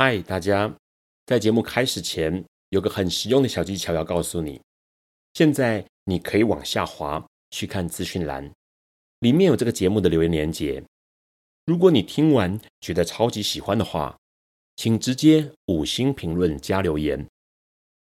嗨，大家！在节目开始前，有个很实用的小技巧要告诉你。现在你可以往下滑去看资讯栏，里面有这个节目的留言连结。如果你听完觉得超级喜欢的话，请直接五星评论加留言。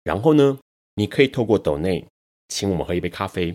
然后呢，你可以透过抖内请我们喝一杯咖啡。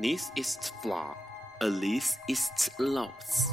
This is flaw. Alice is lost。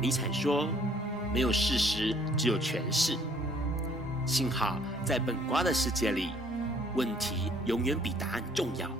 尼采说：“没有事实，只有诠释。”幸好在本瓜的世界里，问题永远比答案重要。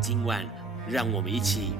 今晚，让我们一起。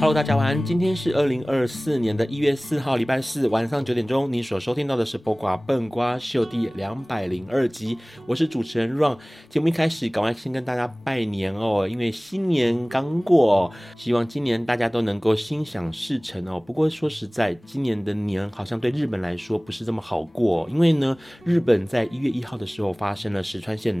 Hello，大家晚安。今天是二零二四年的一月四号，礼拜四晚上九点钟。你所收听到的是《播瓜笨瓜秀》第两百零二集。我是主持人 Ron。节目一开始，赶快先跟大家拜年哦，因为新年刚过，希望今年大家都能够心想事成哦。不过说实在，今年的年好像对日本来说不是这么好过，因为呢，日本在一月一号的时候发生了石川县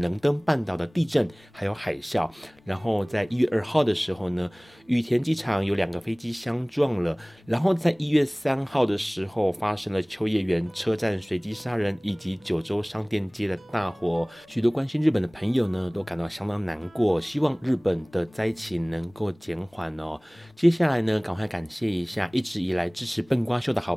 能登半岛的地震，还有海啸。然后在一月二号的时候呢，羽田机场有两个飞机相撞了，然后在一月三号的时候发生了秋叶原车站随机杀人以及九州商店街的大火，许多关心日本的朋友呢都感到相当难过，希望日本的灾情能够减缓哦。接下来呢，赶快感谢一下一直以来支持笨瓜秀的好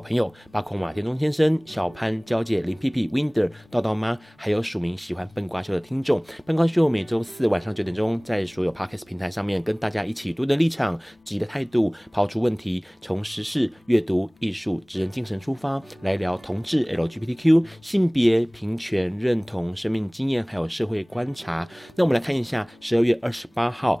朋友，包括马田中先生、小潘、娇姐、林屁屁、Winder、道道妈，还有署名喜欢笨瓜秀的听众。笨瓜秀每周四晚上九点钟在所所有 Podcast 平台上面跟大家一起多的立场。急的态度，抛出问题，从时事、阅读、艺术、职人精神出发，来聊同志、LGBTQ、性别平权、认同、生命经验，还有社会观察。那我们来看一下十二月二十八号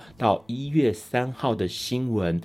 到一月三号的新闻。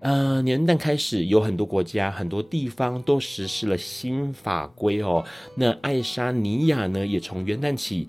呃，元旦开始，有很多国家、很多地方都实施了新法规哦。那爱沙尼亚呢，也从元旦起。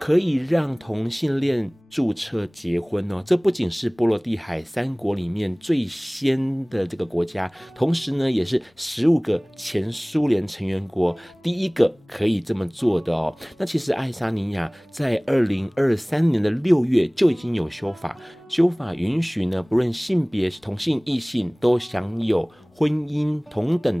可以让同性恋注册结婚哦，这不仅是波罗的海三国里面最先的这个国家，同时呢，也是十五个前苏联成员国第一个可以这么做的哦。那其实爱沙尼亚在二零二三年的六月就已经有修法，修法允许呢，不论性别同性异性都享有。婚姻同等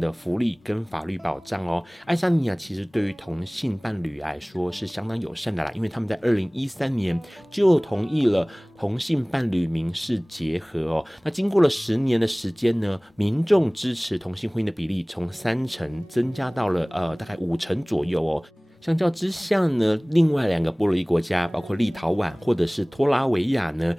的福利跟法律保障哦，爱沙尼亚其实对于同性伴侣来说是相当友善的啦，因为他们在二零一三年就同意了同性伴侣民事结合哦。那经过了十年的时间呢，民众支持同性婚姻的比例从三成增加到了呃大概五成左右哦。相较之下呢，另外两个波罗的国家，包括立陶宛或者是托拉维亚呢，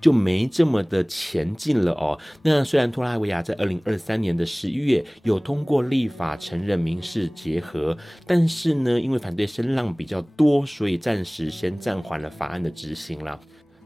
就没这么的前进了哦。那虽然托拉维亚在二零二三年的十一月有通过立法承认民事结合，但是呢，因为反对声浪比较多，所以暂时先暂缓了法案的执行了。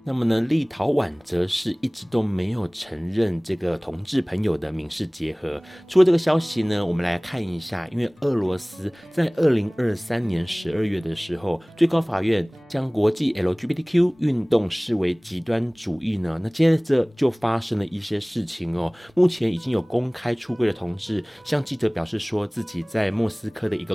那么呢，立陶宛则是一直都没有承认这个同志朋友的民事结合。除了这个消息呢，我们来看一下，因为俄罗斯在二零二三年十二月的时候，最高法院将国际 LGBTQ 运动视为极端主义呢。那接着就发生了一些事情哦。目前已经有公开出柜的同志向记者表示说自己在莫斯科的一个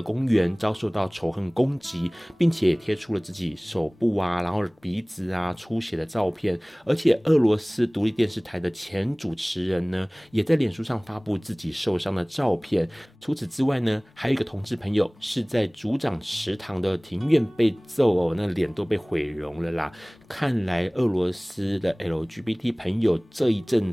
公园遭受到仇恨攻击，并且也贴出了自己手部啊，然后鼻子啊出血的照片，而且俄罗斯独立电视台的前主持人呢，也在脸书上发布自己受伤的照片。除此之外呢，还有一个同志朋友是在主长池塘的庭院被揍哦，那脸都被毁容了啦。看来俄罗斯的 LGBT 朋友这一阵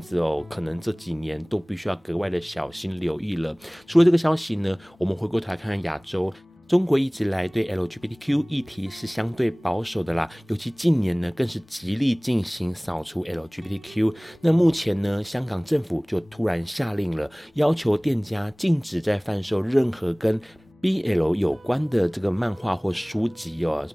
子哦，可能这几年都必须要格外的小心留意了。除了这个消息呢，我们回过头来看看亚洲。中国一直来对 LGBTQ 议题是相对保守的啦，尤其近年呢，更是极力进行扫除 LGBTQ。那目前呢，香港政府就突然下令了，要求店家禁止再贩售任何跟 BL 有关的这个漫画或书籍哦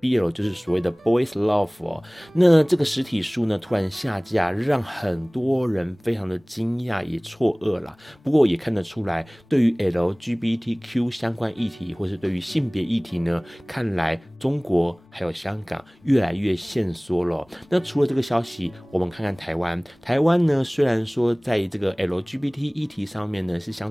，BL 就是所谓的 Boys Love 哦。那这个实体书呢，突然下架，让很多人非常的惊讶也错愕啦。不过也看得出来，对于 LGBTQ 相关议题，或是对于性别议题呢，看来中国还有香港越来越限缩了。那除了这个消息，我们看看台湾。台湾呢，虽然说在这个 LGBT 议题上面呢是相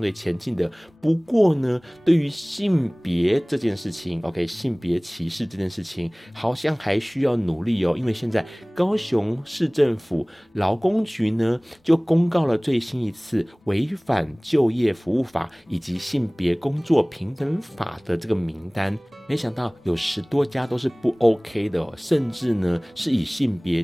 对前进的，不过呢，对于性别这件事情，OK，性别歧视这件事情，好像还需要努力哦。因为现在高雄市政府劳工局呢就公告了最新一次违反就业服务法以及性别工作平等法的这个名单，没想到有十多家都是不 OK 的哦，甚至呢是以性别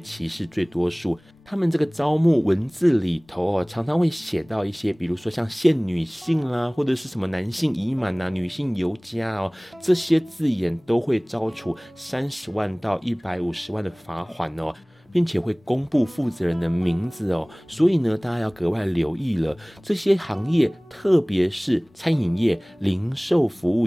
歧视最多数。他们这个招募文字里头哦，常常会写到一些，比如说像限女性啦，或者是什么男性已满呐、女性尤佳哦，这些字眼都会招处三十万到一百五十万的罚款哦。并且会公布负责人的名字哦，所以呢，大家要格外留意了。这些行业，特别是餐饮业、零售服务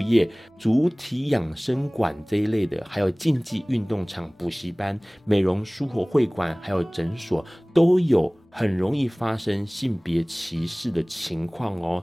业、主体养生馆这一类的，还有竞技运动场、补习班、美容书活会馆，还有诊所，都有很容易发生性别歧视的情况哦。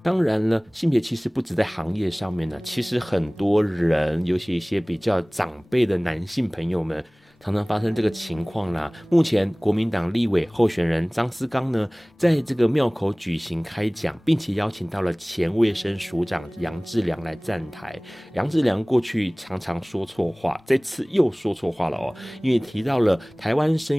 当然了，性别歧视不止在行业上面呢，其实很多人，尤其一些比较长辈的男性朋友们。常常发生这个情况啦。目前国民党立委候选人张思刚呢，在这个庙口举行开讲，并且邀请到了前卫生署长杨志良来站台。杨志良过去常常说错话，这次又说错话了哦，因为提到了台湾生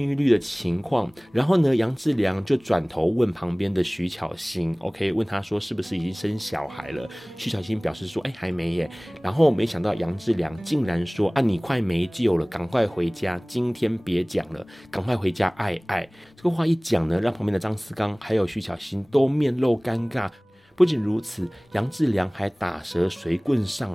育率的情况。然后呢，杨志良就转头问旁边的徐巧芯，OK，问他说是不是已经生小孩了？徐巧芯表示说，哎，还没耶。然后没想到杨志良竟然说，啊，你快没救了，赶快回家。今天别讲了，赶快回家爱爱。这个话一讲呢，让旁边的张思刚还有徐巧芯都面露尴尬。不仅如此，杨志良还打蛇随棍上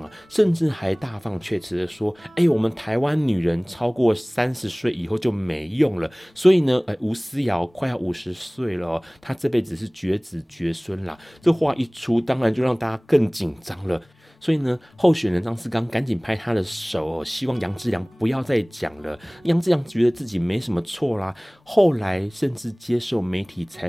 啊，甚至还大放厥词的说：“哎，我们台湾女人超过三十岁以后就没用了。所以呢，哎，吴思瑶快要五十岁了，她这辈子是绝子绝孙啦。”这话一出，当然就让大家更紧张了。所以呢，候选人张思刚赶紧拍他的手，希望杨志良不要再讲了。杨志良觉得自己没什么错啦。后来甚至接受媒体采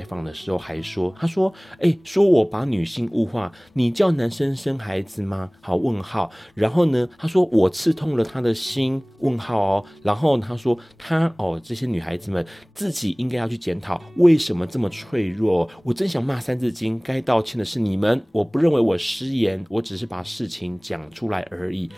访的时候还说：“他说，哎、说我把女性物化，你叫男生生孩子吗？”好，问号。然后呢，他说我刺痛了他的心，问号哦。然后他说他哦，这些女孩子们自己应该要去检讨为什么这么脆弱。我真想骂三字经，该道歉的是你们。我不认为我失言，我只是把。事情讲出来而已，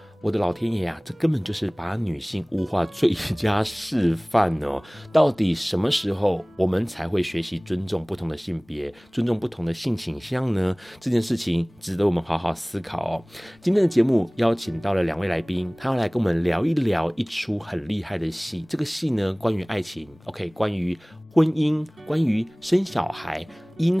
我的老天爷啊，这根本就是把女性物化最佳示范哦！到底什么时候我们才会学习尊重不同的性别，尊重不同的性倾向呢？这件事情值得我们好好思考哦。今天的节目邀请到了两位来宾，他要来跟我们聊一聊一出很厉害的戏。这个戏呢，关于爱情，OK，关于婚姻，关于生小孩。因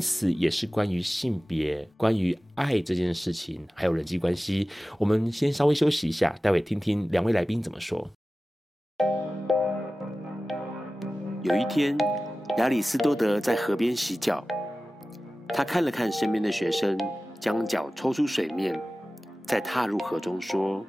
此，也是关于性别、关于爱这件事情，还有人际关系。我们先稍微休息一下，待会听听两位来宾怎么说。有一天，亚里斯多德在河边洗脚，他看了看身边的学生，将脚抽出水面，再踏入河中，说：“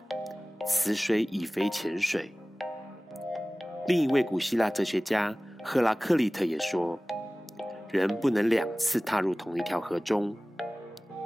此水已非前水。”另一位古希腊哲学家赫拉克利特也说。人不能两次踏入同一条河中，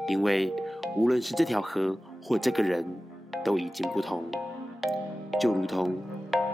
因为无论是这条河或这个人，都已经不同，就如同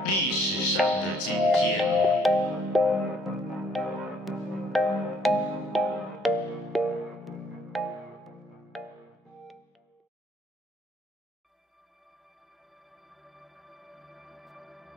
历史上的今天。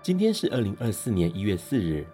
今天是二零二四年一月四日，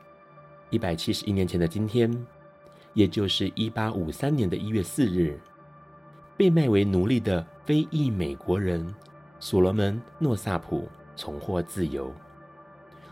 一百七十一年前的今天。也就是一八五三年的一月四日，被卖为奴隶的非裔美国人所罗门·诺萨普重获自由，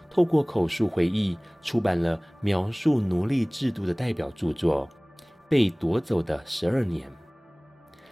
透过口述回忆出版了描述奴隶制度的代表著作《被夺走的十二年》。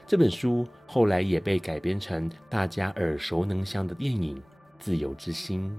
这本书后来也被改编成大家耳熟能详的电影《自由之心》。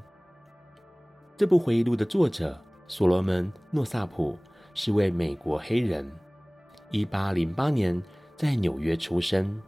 这部回忆录的作者所罗门·诺萨普。是位美国黑人，一八零八年在纽约出生。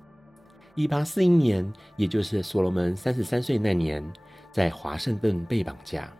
一八四一年，也就是所罗门三十三岁那年，在华盛顿被绑架，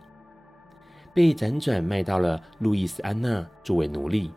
被辗转卖到了路易斯安那作为奴隶，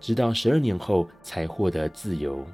直到十二年后才获得自由。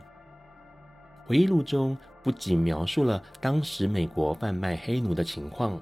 回忆录中不仅描述了当时美国贩卖黑奴的情况，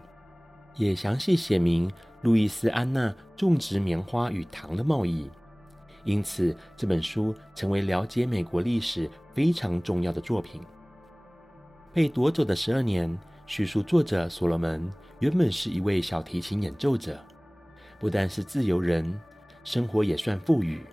也详细写明路易斯安那种植棉花与糖的贸易。因此，这本书成为了解美国历史非常重要的作品。被夺走的十二年，叙述作者所罗门原本是一位小提琴演奏者，不但是自由人，生活也算富裕，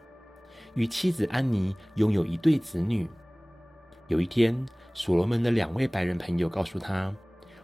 与妻子安妮拥有一对子女。有一天，所罗门的两位白人朋友告诉他，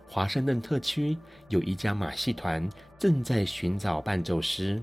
华盛顿特区有一家马戏团正在寻找伴奏师。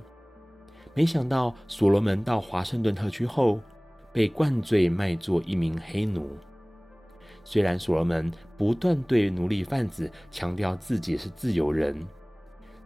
没想到，所罗门到华盛顿特区后，被灌醉卖作一名黑奴。虽然所罗门不断对奴隶贩子强调自己是自由人，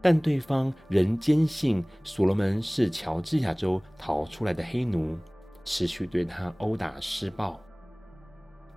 但对方仍坚信所罗门是乔治亚州逃出来的黑奴，持续对他殴打施暴。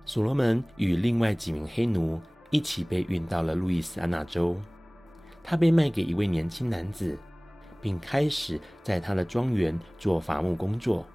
所罗门与另外几名黑奴一起被运到了路易斯安那州，他被卖给一位年轻男子。并开始在他的庄园做伐木工作。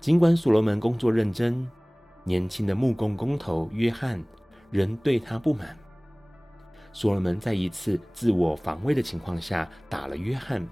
尽管所罗门工作认真，年轻的木工工头约翰仍对他不满。所罗门在一次自我防卫的情况下打了约翰，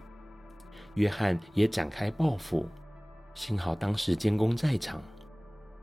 约翰也展开报复。幸好当时监工在场，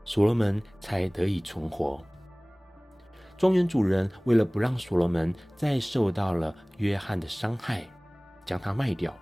所罗门才得以存活。庄园主人为了不让所罗门再受到了约翰的伤害。将它卖掉。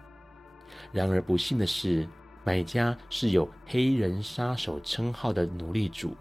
然而不幸的是，买家是有“黑人杀手”称号的奴隶主。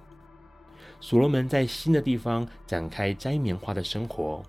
所罗门在新的地方展开摘棉花的生活。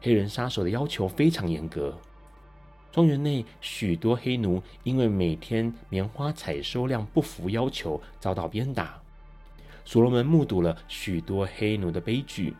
黑人杀手的要求非常严格，庄园内许多黑奴因为每天棉花采收量不符要求，遭到鞭打。所罗门目睹了许多黑奴的悲剧，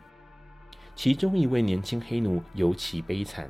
其中一位年轻黑奴尤其悲惨。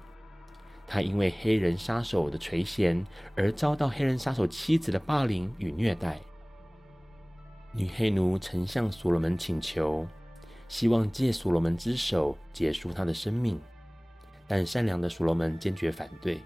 他因为黑人杀手的垂涎而遭到黑人杀手妻子的霸凌与虐待。女黑奴曾向所罗门请求，希望借所罗门之手结束他的生命，但善良的所罗门坚决反对。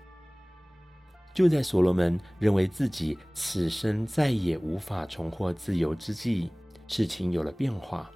就在所罗门认为自己此生再也无法重获自由之际，事情有了变化。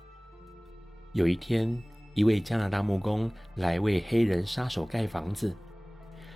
有一天，一位加拿大木工来为黑人杀手盖房子。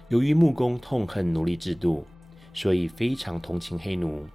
由于木工痛恨奴隶制度，所以非常同情黑奴。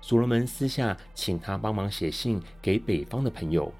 所罗门私下请他帮忙写信给北方的朋友，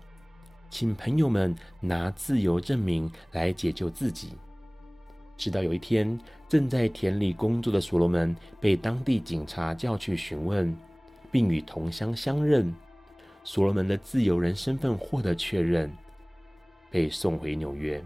请朋友们拿自由证明来解救自己。直到有一天，正在田里工作的所罗门被当地警察叫去询问，并与同乡相认，所罗门的自由人身份获得确认，被送回纽约。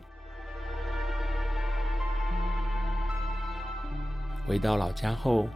回到老家后，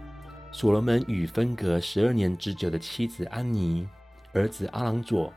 所罗门与分隔十二年之久的妻子安妮、儿子阿朗佐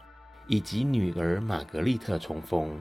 以及女儿玛格丽特重逢。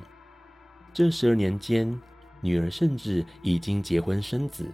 这十二年间，女儿甚至已经结婚生子。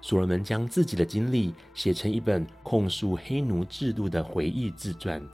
所罗门将自己的经历写成一本控诉黑奴制度的回忆自传《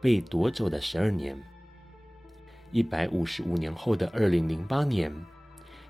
被夺走的十二年》。一百五十五年后的二零零八年，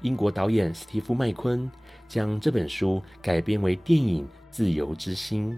英国导演史蒂夫·麦昆将这本书改编为电影《自由之心》，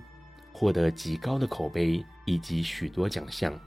获得极高的口碑以及许多奖项，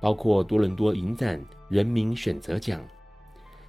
包括多伦多影展人民选择奖、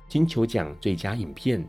金球奖最佳影片、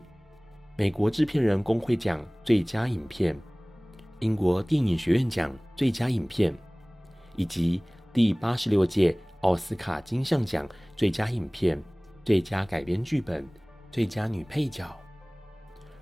美国制片人工会奖最佳影片、英国电影学院奖最佳影片，以及第八十六届奥斯卡金像奖最佳影片、最佳改编剧本。最佳女配角，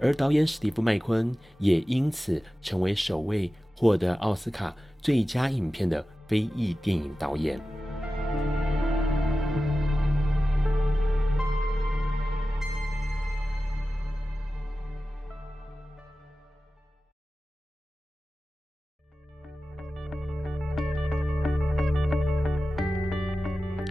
而导演史蒂夫·麦昆也因此成为首位获得奥斯卡最佳影片的非裔电影导演。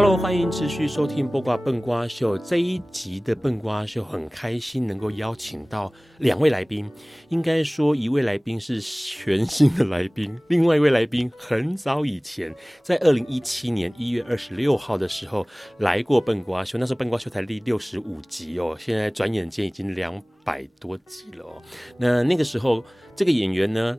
？Hello，欢迎持续收听《播瓜笨瓜秀》这一集的笨瓜秀，很开心能够邀请到两位来宾。应该说，一位来宾是全新的来宾，另外一位来宾很早以前在二零一七年一月二十六号的时候来过笨瓜秀，那时候笨瓜秀才第六十五集哦，现在转眼间已经两百多集了哦。那那个时候。这个演员呢，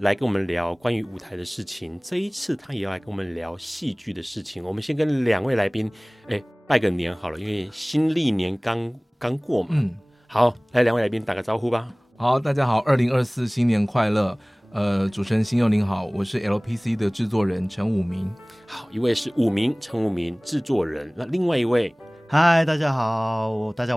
来跟我们聊关于舞台的事情。这一次他也要来跟我们聊戏剧的事情。我们先跟两位来宾，哎，拜个年好了，因为新历年刚刚过嘛。嗯，好，来两位来宾打个招呼吧。好，大家好，二零二四新年快乐。呃，主持人星佑您好，我是 LPC 的制作人陈武明。好，一位是武明，陈武明制作人。那另外一位。嗨，大家好，大家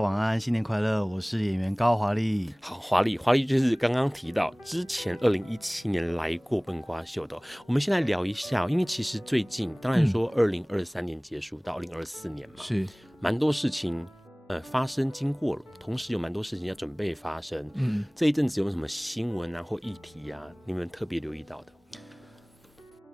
晚安，新年快乐！我是演员高华丽。好，华丽，华丽就是刚刚提到之前二零一七年来过笨瓜秀的。我们先来聊一下，因为其实最近，当然说二零二三年结束到二零二四年嘛，是蛮多事情呃发生经过了，同时有蛮多事情要准备发生。嗯，这一阵子有什么新闻啊或议题啊，你们特别留意到的？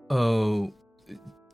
呃。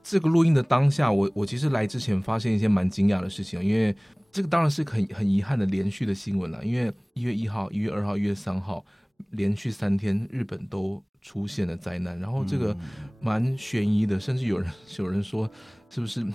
这个录音的当下，我我其实来之前发现一些蛮惊讶的事情，因为这个当然是很很遗憾的连续的新闻了。因为一月一号、一月二号、一月三号连续三天，日本都出现了灾难，然后这个蛮悬疑的，甚至有人 有人说是不是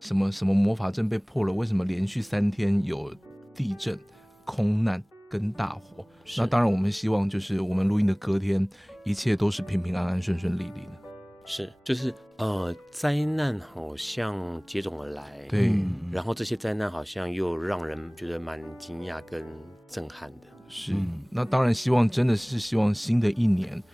什么什么魔法阵被破了？为什么连续三天有地震、空难跟大火？那当然，我们希望就是我们录音的隔天，一切都是平平安安、顺顺利利的。是，就是呃，灾难好像接踵而来，对、嗯，然后这些灾难好像又让人觉得蛮惊讶跟震撼的。是，那当然希望真的是希望新的一年，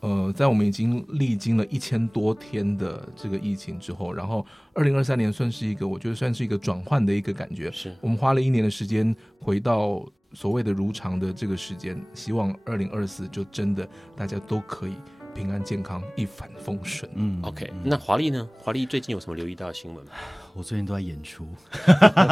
呃，在我们已经历经了一千多天的这个疫情之后，然后二零二三年算是一个，我觉得算是一个转换的一个感觉。是我们花了一年的时间回到所谓的如常的这个时间，希望二零二四就真的大家都可以。平安健康，一帆风顺。嗯，OK。那华丽呢？华丽最近有什么留意到的新闻吗？我最近都在演出，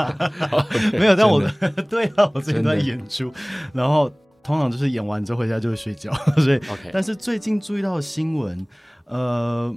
没有。但我 对啊，我最近都在演出，然后通常就是演完之后回家就会睡觉。所以，OK。但是最近注意到的新闻，呃，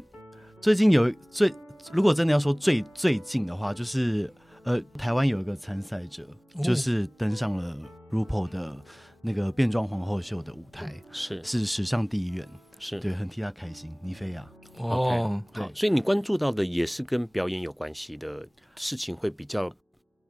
最近有最如果真的要说最最近的话，就是呃，台湾有一个参赛者，就是登上了 RuPaul 的那个变装皇后秀的舞台，是是史上第一人。是对，很替他开心。尼菲亚哦，对，所以你关注到的也是跟表演有关系的事情，会比较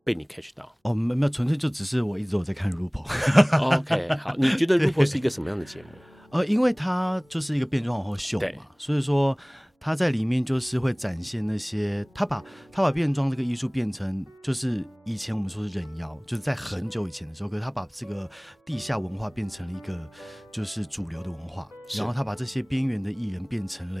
被你 catch 到。哦，没没有，纯粹就只是我一直有在看 RuPaul。OK，好，你觉得 RuPaul 是一个什么样的节目？呃，因为它就是一个变装皇后秀嘛，所以说。他在里面就是会展现那些，他把他把变装这个艺术变成，就是以前我们说是人妖，就是在很久以前的时候，可是他把这个地下文化变成了一个就是主流的文化，然后他把这些边缘的艺人变成了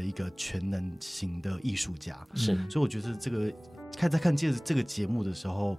一个全能型的艺术家，是，所以我觉得这个看在看这这个节目的时候，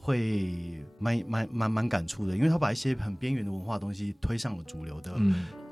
会蛮蛮蛮蛮感触的，因为他把一些很边缘的文化东西推上了主流的。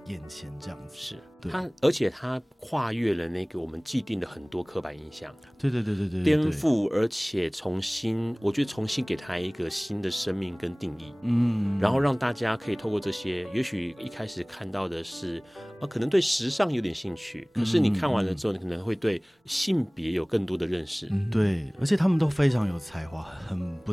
嗯眼前这样子。是。他，而且他跨越了那个我们既定的很多刻板印象，对对对对对，颠覆，而且重新，我觉得重新给他一个新的生命跟定义，嗯，然后让大家可以透过这些，也许一开始看到的是，呃，可能对时尚有点兴趣，可是你看完了之后，你可能会对性别有更多的认识，嗯，对，而且他们都非常有才华，很不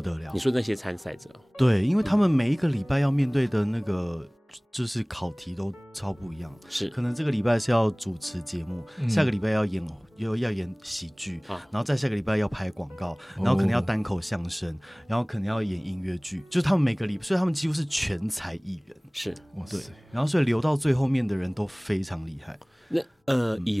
得了。你说那些参赛者，对，因为他们每一个礼拜要面对的那个。就是考题都超不一样，是。可能这个礼拜是要主持节目，嗯、下个礼拜要演又要演喜剧，啊，然后再下个礼拜要拍广告，然后可能要单口相声，哦，然后可能要演音乐剧，就是他们每个礼拜，所以他们几乎是全才艺人，是。哇对，然后所以留到最后面的人都非常厉害。那呃，以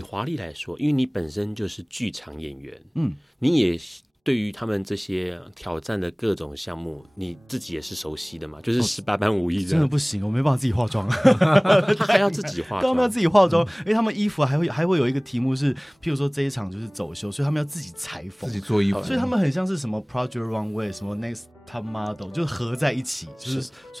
华丽来说，因为你本身就是剧场演员，嗯，你也。对于他们这些挑战的各种项目，你自己也是熟悉的嘛？就是十八般武艺，真的不行，我没办法自己化妆，他还要自己化 妆，他们要自己化妆，因为他们衣服还会还会有一个题目是，譬如说这一场就是走秀，所以他们要自己裁缝，自己做衣服，所以他们很像是什么 Project Runway，什么 Next Top Model，就是合在一起，就是，是。所以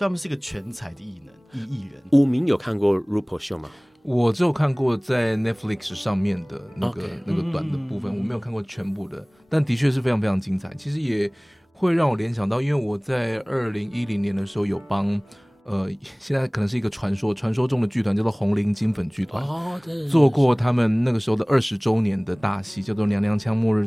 他们是一个全才的艺能艺艺人。武明有看过 RuPaul 秀吗？我只有看过在 Netflix 上面的那个、okay. 那个短的部分，我没有看过全部的，但的确是非常非常精彩。其实也会让我联想到，因为我在二零一零年的时候有帮。呃，现在可能是一个传说，传说中的剧团叫做红菱金粉剧团，哦，对，做过他们那个时候的二十周年的大戏，叫做《娘娘腔末日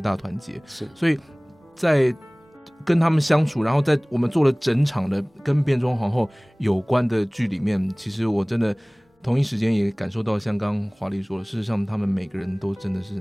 大团结》。是，所以在跟他们相处，然后在我们做了整场的跟变装皇后有关的剧里面，其实我真的同一时间也感受到，像刚刚华丽说的，事实上他们每个人都真的是。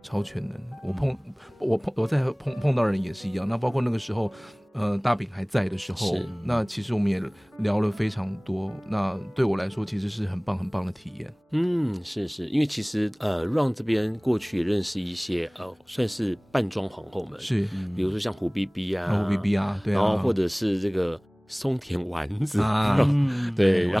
超全能，我碰我碰我在碰碰到人也是一样。那包括那个时候，呃，大饼还在的时候，那其实我们也聊了非常多。那对我来说，其实是很棒很棒的体验。嗯，是是，因为其实呃，Ron 这边过去也认识一些呃，算是扮装皇后们，是，比如说像胡 B B 啊，胡 B B 啊，对啊，然后或者是这个。松田丸子。啊，对，然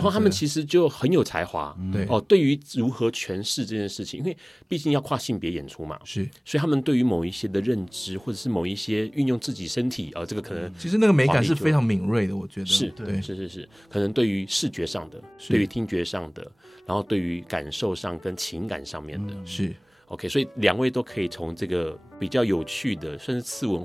后他们其实就很有才华，对。哦，对于如何诠释这件事情，因为毕竟要跨性别演出嘛，是，所以他们对于某一些的认知，或者是某一些运用自己身体啊，这个可能其实那个美感是非常敏锐的，我觉得。是对，是是是，可能对于视觉上的，对于听觉上的，然后对于感受上跟情感上面的，是。OK，所以两位都可以从这个比较有趣的，甚至次文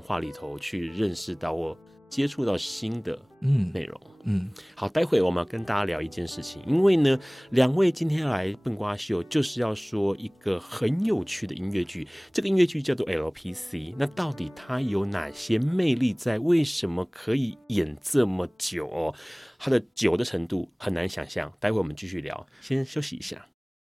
化里头去认识到我。接触到新的嗯内容嗯，好，待会我们要跟大家聊一件事情，因为呢，两位今天来笨瓜秀就是要说一个很有趣的音乐剧，这个音乐剧叫做 LPC，那到底它有哪些魅力在？为什么可以演这么久哦？它的久的程度很难想象，待会我们继续聊，先休息一下。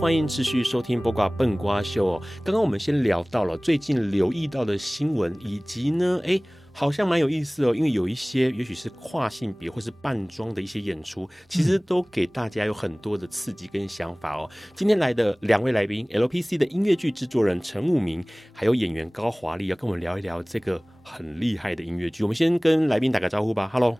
欢迎持续收听播瓜笨瓜秀哦。刚刚我们先聊到了最近留意到的新闻，以及呢，哎，好像蛮有意思哦。因为有一些也许是跨性别或是扮装的一些演出，其实都给大家有很多的刺激跟想法哦。今天来的两位来宾，LPC 的音乐剧制作人陈武明，还有演员高华丽，要跟我们聊一聊这个很厉害的音乐剧。我们先跟来宾打个招呼吧。Hello。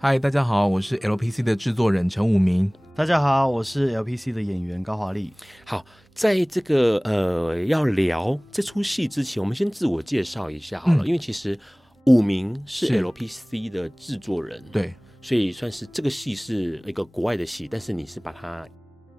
嗨，大家好，我是 LPC 的制作人陈武明。大家好，我是 LPC 的演员高华丽。好，在这个呃要聊这出戏之前，我们先自我介绍一下好了，嗯、因为其实武明是 LPC 的制作人，对，所以算是这个戏是一个国外的戏，但是你是把它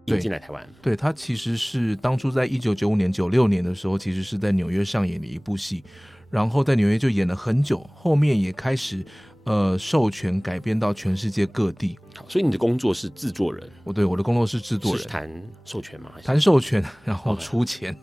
引进来台湾。对，它其实是当初在一九九五年、九六年的时候，其实是在纽约上演的一部戏，然后在纽约就演了很久，后面也开始。呃，授权改编到全世界各地。好，所以你的工作是制作人。我对我的工作是制作人，谈授权吗？谈授权，然后出钱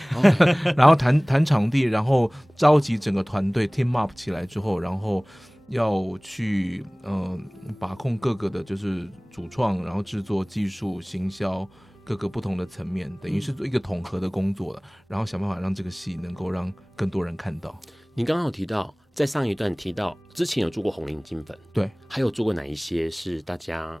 ，Okay. 然后谈谈场地，然后召集整个团队 team up 起来之后，然后要去嗯、呃、把控各个的，就是主创，然后制作、技术、行销各个不同的层面，等于是做一个统合的工作了。然后想办法让这个戏能够让更多人看到。你刚刚有提到。在上一段提到，之前有做过红菱金粉，对，还有做过哪一些是大家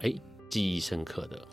哎记忆深刻的？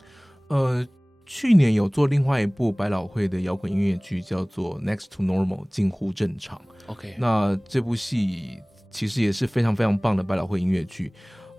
呃，去年有做另外一部百老汇的摇滚音乐剧，叫做《Next to Normal》近乎正常。OK，那这部戏其实也是非常非常棒的百老汇音乐剧。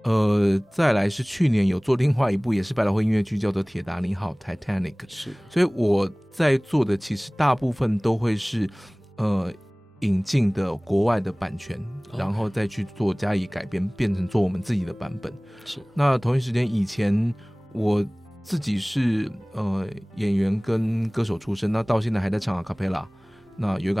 呃，再来是去年有做另外一部也是百老汇音乐剧，叫做《铁达尼号》（Titanic）。是，所以我在做的其实大部分都会是呃。引进的国外的版权，然后再去做加以改编，变成做我们自己的版本。是。那同一时间，以前我自己是呃演员跟歌手出身，那到现在还在唱阿卡贝拉。那有一个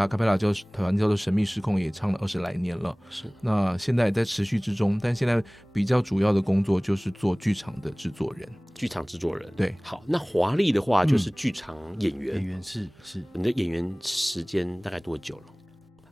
阿卡贝拉叫台湾叫做《神秘失控》，也唱了二十来年了。是。那现在也在持续之中，但现在比较主要的工作就是做剧场的制作人。剧场制作人。对。好，那华丽的话就是剧场演员。嗯、演员是是。你的演员时间大概多久了？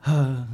呃，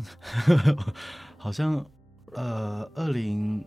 好像呃，二零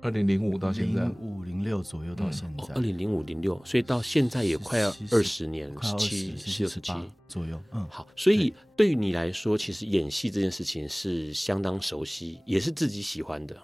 二零零五到现在，五零六左右到现在，二零零五零六，所以到现在也快要二十年，十七、十七左右。嗯，好，所以对于你来说，其实演戏这件事情是相当熟悉，也是自己喜欢的。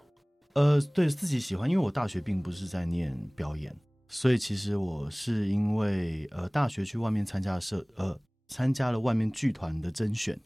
呃，对自己喜欢，因为我大学并不是在念表演，所以其实我是因为呃大学去外面参加社呃。参加了外面剧团的甄选.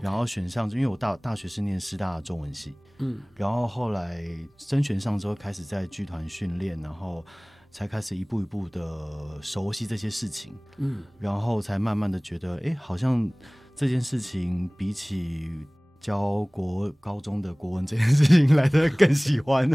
然后选上，因为我大大学是念师大的中文系，嗯，然后后来甄选上之后，开始在剧团训练，然后才开始一步一步的熟悉这些事情，嗯，然后才慢慢的觉得，哎，好像这件事情比起。教国高中的国文这件事情来的更喜欢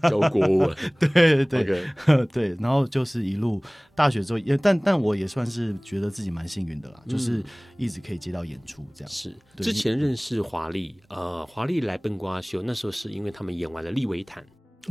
教，教国文，对对 Okay. 对，然后就是一路大学之后也，但但我也算是觉得自己蛮幸运的啦，嗯、就是一直可以接到演出这样。是之前认识华丽，呃，华丽来笨瓜秀，那时候是因为他们演完了利维坦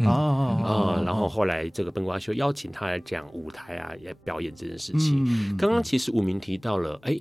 啊啊，然后后来这个笨瓜秀邀请他来讲舞台啊，也表演这件事情。嗯、刚刚其实武明提到了，哎。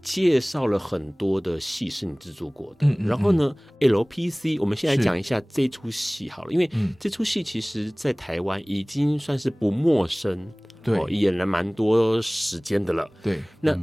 介绍了很多的戏是你制作过的，嗯，嗯，嗯，然后呢，LPC，我们先来讲一下这出戏好了，因为这出戏其实在台湾已经算是不陌生，对、哦，演了蛮多时间的了，对。那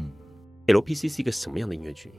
LPC 是一个什么样的音乐剧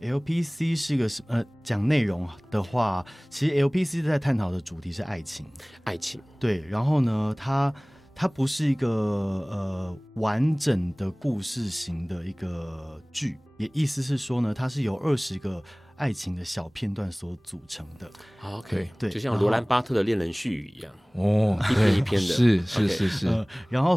？LPC 是一个什呃，讲内容的话，其实 LPC 在探讨的主题是爱情，爱情，对。然后呢，它。它不是一个呃完整的故事型的一个剧，也意思是说呢，它是由二十个爱情的小片段所组成的。OK，对，就像罗兰巴特的《恋人絮语》一样哦，一篇一篇的，是是是是。呃，然后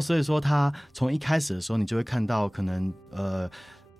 所以说，它从一开始的时候，你就会看到可能呃。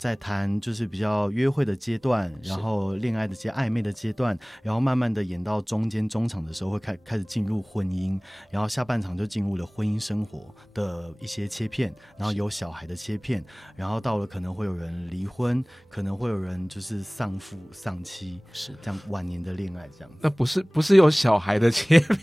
在谈就是比较约会的阶段，然后恋爱的些暧昧的阶段，然后慢慢的演到中间中场的时候会开开始进入婚姻，然后下半场就进入了婚姻生活的一些切片，然后有小孩的切片，然后到了可能会有人离婚，可能会有人就是丧父丧妻，是这样晚年的恋爱这样。那不是不是有小孩的切片。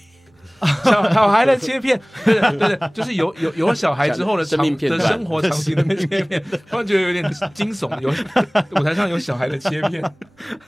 小小孩的切片，对对对，就是有有有小孩之后的长的生活场景的切片，突然觉得有点惊悚。有舞台上有小孩的切片，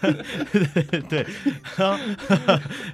对对，然后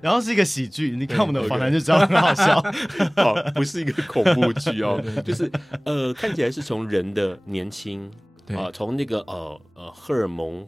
然后是一个喜剧，你看我们的访谈就知道很好笑。好，不是一个恐怖剧哦，就是呃，看起来是从人的年轻啊，从那个呃呃荷尔蒙。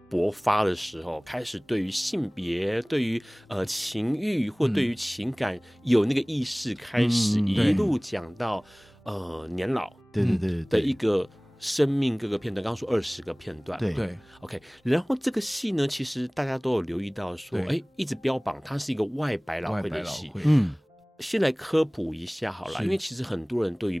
勃发的时候，开始对于性别、对于呃情欲或对于情感有那个意识，开始一路讲到、嗯、呃年老，对对对的一个生命各个片段。刚刚说二十个片段，对对，OK。然后这个戏呢，其实大家都有留意到说，哎对，一直标榜它是一个外百老汇的戏。嗯，先来科普一下好了，因为其实很多人对于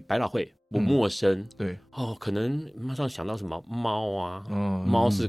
百老汇不陌生，嗯、对。哦，可能马上想到什么猫啊，嗯，猫是。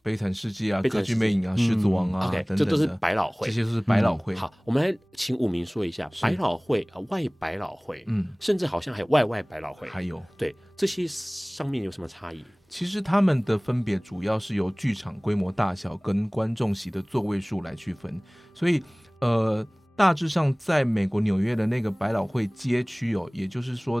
悲惨世界啊，歌剧魅影啊，狮子王啊，OK，这都是百老汇，这些都是百老汇。好，我们来请武明说一下百老汇啊，外百老汇，嗯，甚至好像还有外外百老汇，还有对这些上面有什么差异？其实他们的分别主要是由剧场规模大小跟观众席的座位数来区分，所以呃，大致上在美国纽约的那个百老汇街区哦，也就是说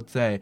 在。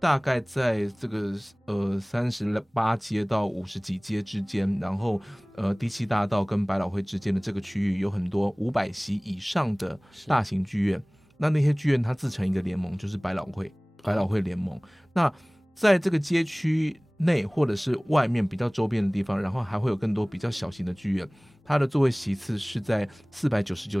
大概在这个呃三十八街到五十几街之间，然后呃第七大道跟百老汇之间的这个区域有很多五百席以上的大型剧院。那那些剧院它自成一个联盟，就是百老汇百老汇联盟。哦、那在这个街区内或者是外面比较周边的地方，然后还会有更多比较小型的剧院，它的座位席次是在四百九十九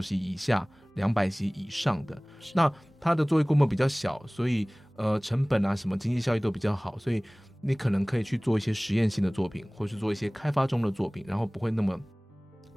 席以下，两百席以上的。那它的座位规模比较小，所以。呃，成本啊，什么经济效益都比较好，所以你可能可以去做一些实验性的作品，或是做一些开发中的作品，然后不会那么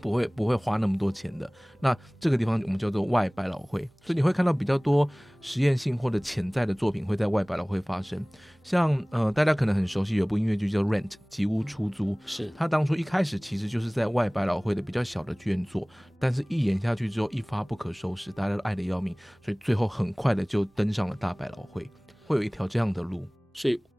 不会不会花那么多钱的。那这个地方我们叫做外百老汇，所以你会看到比较多实验性或者潜在的作品会在外百老汇发生。像呃，大家可能很熟悉有部音乐剧叫《Rent》，吉屋出租，是他当初一开始其实就是在外百老汇的比较小的剧院做，但是一演下去之后一发不可收拾，大家都爱得要命，所以最后很快的就登上了大百老汇。会有一条这样的路，所以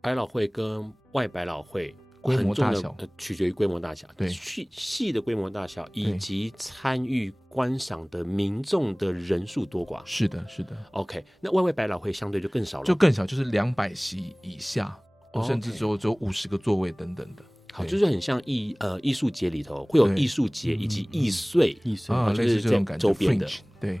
百老汇跟外百老汇规模大小，取决于规模大小，对戏戏的规模大小以及参与观赏的民众的人数多寡。是的，是的。OK，那外外百老汇相对就更少了，就更小，就是两百席以下，甚至只有只有五十个座位等等的。好，就是很像艺呃艺术节里头会有艺术节以及艺穗，艺穗啊，就是这种感觉周边的。对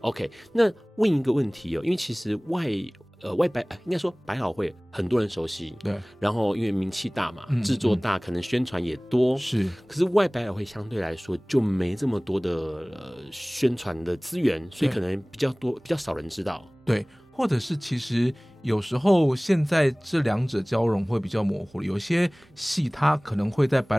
，OK，那问一个问题哦，因为其实外。呃，外百应该说百老汇很多人熟悉，对。然后因为名气大嘛，制作大，可能宣传也多，是。可是外百老汇相对来说就没这么多的呃宣传的资源，所以可能比较多比较少人知道。对，或者是其实有时候现在这两者交融会比较模糊，有些戏它可能会在百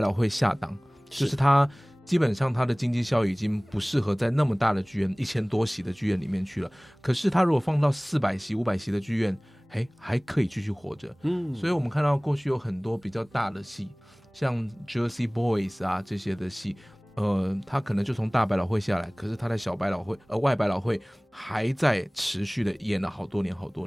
老汇下档，就是它基本上它的经济效益已经不适合在那么大的剧院一千多席的剧院里面去了。可是它如果放到四百席、五百席的剧院，哎，还可以继续活着。嗯，所以我们看到过去有很多比较大的戏，像 Jersey Boys 啊这些的戏。呃，他可能就从大百老汇下来，可是他在小百老汇，呃，外百老汇还在持续的演了好多年，好多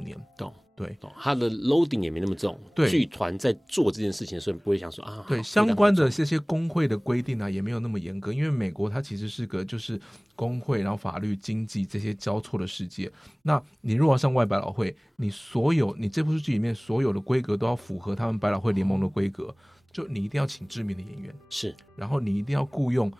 年。懂，对，懂。他的 loading 也没那么重。对，剧团在做这件事情的时候，你不会想说啊，对，相关的这些工会的规定啊，也没有那么严格，因为美国它其实是个就是工会，然后法律、经济这些交错的世界。那你如果要上外百老汇，你所有你这部剧里面所有的规格都要符合他们百老汇联盟的规格。就你一定要请知名的演员，是，然后你一定要雇佣，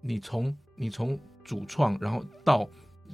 你从你从主创，然后到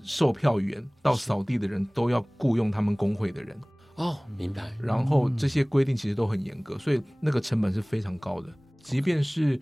售票员，到扫地的人都要雇佣他们工会的人。哦，明白。然后这些规定其实都很严格，所以那个成本是非常高的。即便是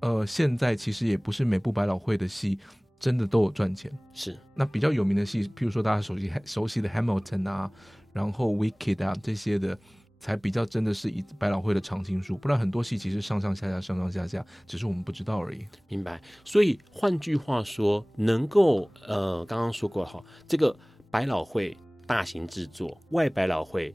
呃，现在其实也不是每部百老汇的戏真的都有赚钱。是，那比较有名的戏，譬如说大家熟悉熟悉的 Hamilton 啊，然后 Wicked 啊这些的。才比较真的是以百老汇的常青树，不然很多戏其实上上下下上上下下，只是我们不知道而已。明白。所以换句话说，能够呃，刚刚说过哈，这个百老汇大型制作，外百老汇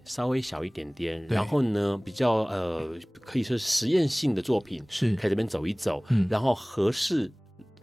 稍微小一点点，然后呢比较呃可以说是实验性的作品，是可以这边走一走，嗯，然后合适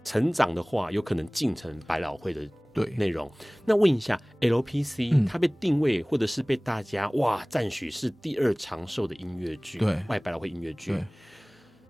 成长的话，有可能进成百老汇的。对内容，那问一下，LPC、嗯、它被定位或者是被大家哇赞许是第二长寿的音乐剧，对，外百老汇音乐剧，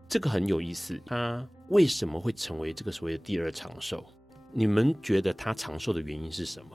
这个很有意思。它为什么会成为这个所谓的第二长寿？你们觉得它长寿的原因是什么？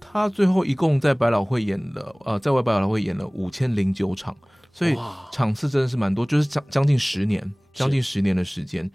它最后一共在百老汇演了，呃，在外百老汇演了五千零九场，所以场次真的是蛮多，就是将将近十年，将近十年的时间，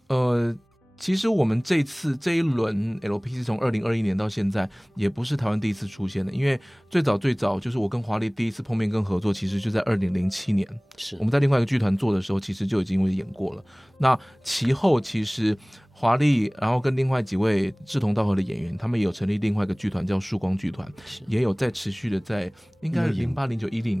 呃。其实我们这次这一轮 LPC 从二零二一年到现在，也不是台湾第一次出现的，因为最早最早就是我跟华丽第一次碰面跟合作，其实就在二零零七年。是我们在另外一个剧团做的时候，其实就已经会演过了。那其后其实华丽，然后跟另外几位志同道合的演员，他们也有成立另外一个剧团叫曙光剧团，也有在持续的在应该零八零九一零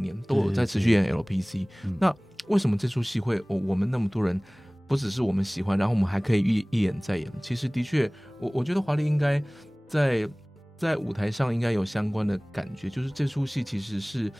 年都有在持续演 LPC。那为什么这出戏会我我们那么多人？不只是我们喜欢，然后我们还可以一一演再演。其实的确，我我觉得华丽应该在在舞台上应该有相关的感觉，就是这出戏其实是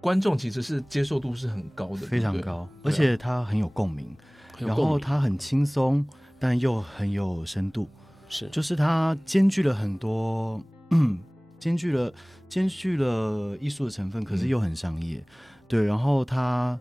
观众其实是接受度是很高的，非常高，而且它很有共鸣，然后它很轻松，但又很有深度，是。就是它兼具了很多，嗯，兼具了兼具了艺术的成分，可是又很商业，嗯、对，然后它。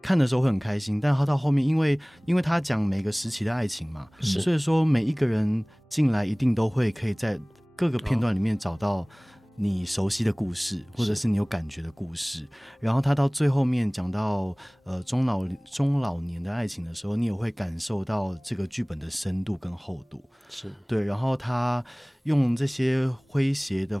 看的时候会很开心，但他到后面，因为因为他讲每个时期的爱情嘛，所以说每一个人进来一定都会可以在各个片段里面找到你熟悉的故事，或者是你有感觉的故事。然后他到最后面讲到呃中老中老年的爱情的时候，你也会感受到这个剧本的深度跟厚度。是对，然后他用这些诙谐的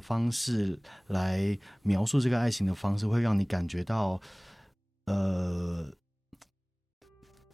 方式来描述这个爱情的方式，会让你感觉到。呃，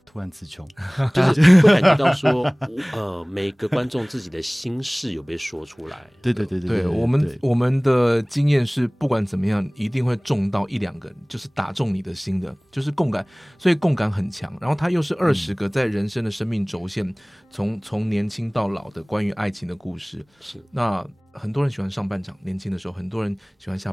突然词穷，就是会感觉到说，呃，每个观众自己的心事有被说出来。对对对对，对，对，我们我们的经验是，不管怎么样，一定会中到一两个，就是打中你的心的，就是共感，所以共感很强。然后他又是二十个在人生的生命轴线，从从年轻到老的关于爱情的故事。是，那很多人喜欢上半场，年轻的时候，很多人喜欢下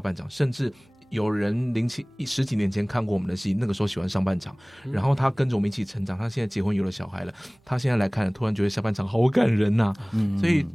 半场，甚至。有人零七十几年前看过我们的戏，那个时候喜欢上半场，然后他跟着我们一起成长，他现在结婚有了小孩了，他现在来看，突然觉得下半场好感人呐、啊，嗯，所以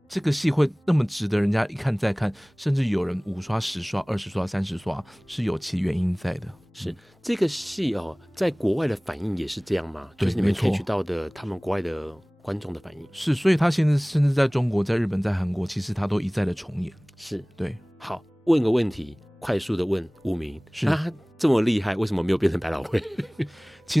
这个戏会那么值得人家一看再看，甚至有人五刷、十刷、二十刷、三十刷，是有其原因在的。是这个戏哦，在国外的反应也是这样吗？对，就是你们提取到的他们国外的观众的反应是，所以他现在甚至在中国、在日本、在韩国，其实他都一再的重演。是对。好，问个问题。快速的问五名，是他这么厉害，为什么没有变成百老汇？其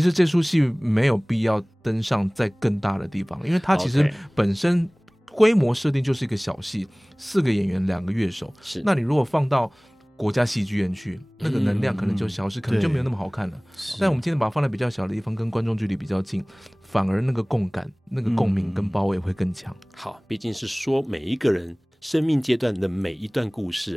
实这出戏没有必要登上在更大的地方，因为它其实本身规模设定就是一个小戏，四个演员，两个乐手。是，那你如果放到国家戏剧院去，那个能量可能就消失，嗯、可能就没有那么好看了。但我们今天把它放在比较小的地方，跟观众距离比较近，反而那个共感、那个共鸣跟包围会更强。好，毕竟是说每一个人。生命阶段的每一段故事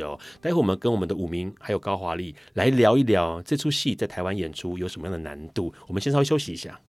哦。待会我们跟我们的武明还有高华丽来聊一聊这出戏在台湾演出有什么样的难度。我们先稍微休息一下。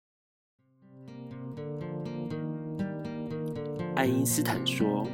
爱因斯坦说：“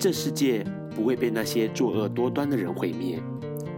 这世界不会被那些作恶多端的人毁灭，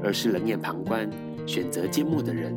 而是冷眼旁观、选择缄默的人。”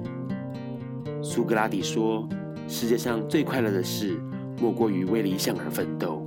苏格拉底说：“世界上最快乐的事，莫过于为理想而奋斗。”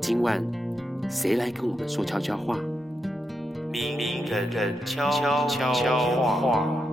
今晚，谁来跟我们说悄悄话？明人人悄悄话。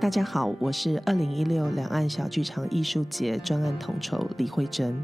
大家好，我是二零一六两岸小剧场艺术节专案统筹李慧珍。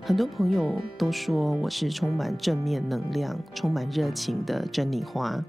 很多朋友都说我是充满正面能量、充满热情的珍妮花，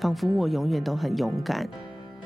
仿佛我永远都很勇敢，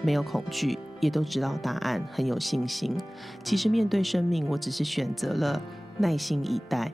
没有恐惧，也都知道答案，很有信心。其实面对生命，我只是选择了耐心以待。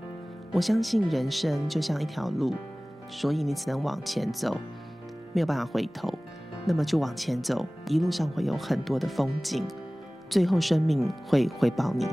我相信人生就像一条路，所以你只能往前走，没有办法回头。那么就往前走，一路上会有很多的风景，最后生命会回报你。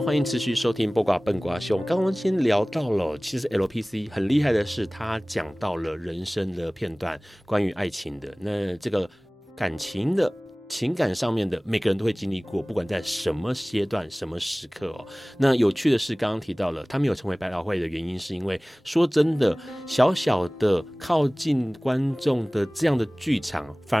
欢迎持续收听《播瓜笨瓜兄》。刚刚先聊到了，其实 LPC 很厉害的是，他讲到了人生的片段，关于爱情的，那这个感情的。情感上面的每个人都会经历过，不管在什么阶段、什么时刻哦。那有趣的是，刚刚提到了他没有成为百老汇的原因，是因为说真的，小小的靠近观众的这样的剧场，反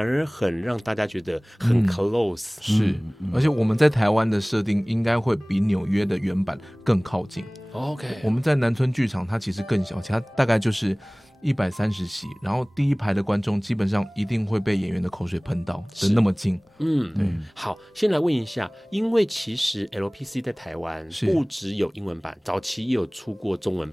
而很让大家觉得很 close。嗯、是，而且我们在台湾的设定应该会比纽约的原版更靠近。OK，我们在南村剧场，它其实更小，其他大概就是。一百三十席，然后第一排的观众基本上一定会被演员的口水喷到，是那么近。嗯，对。好，先来问一下，因为其实 LPC 在台湾不只有英文版，早期也有出过中文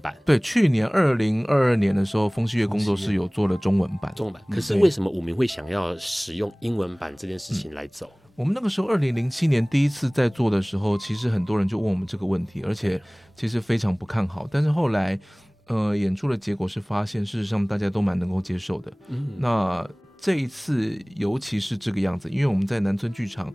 版。对，去年二零二二年的时候，风戏月工作室有做了中文版。中文版。可是为什么武明会想要使用英文版这件事情来走？嗯、我们那个时候二零零七年第一次在做的时候，其实很多人就问我们这个问题，而且其实非常不看好。但是后来。呃，演出的结果是发现，事实上大家都蛮能够接受的。嗯，那这一次尤其是这个样子，因为我们在南村剧场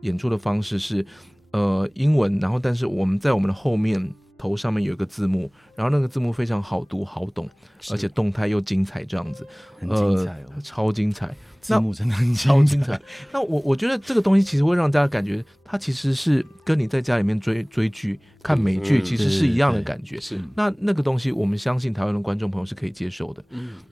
演出的方式是，呃，英文，然后但是我们在我们的后面头上面有一个字幕，然后那个字幕非常好读好懂，而且动态又精彩，这样子，很精彩哦，呃、超精彩。字幕真的很超精彩。那我我觉得这个东西其实会让大家感觉，它其实是跟你在家里面追追剧、看美剧其实是一样的感觉。是。那那个东西，我们相信台湾的观众朋友是可以接受的。嗯。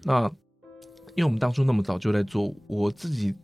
那因为我们当初那么早就在做，我自己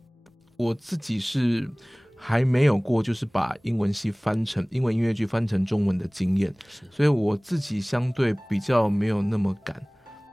我自己是还没有过，就是把英文戏翻成英文音乐剧翻成中文的经验，所以我自己相对比较没有那么敢。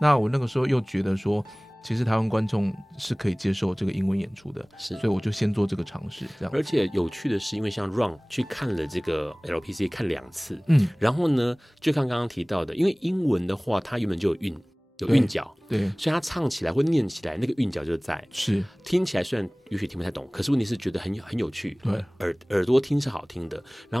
那我那个时候又觉得说。其实台湾观众是可以接受这个英文演出的，是，所以我就先做这个尝试，这样。而且有趣的是，因为像 Run 去看了这个 LPC 看两次，嗯，然后呢，就看刚刚提到的，因为英文的话，它原本就有韵，有韵脚，对，所以它唱起来或念起来，那个韵脚就在，是，听起来虽然也许听不太懂，可是问题是觉得很很有趣，对，耳耳朵听是好听的。然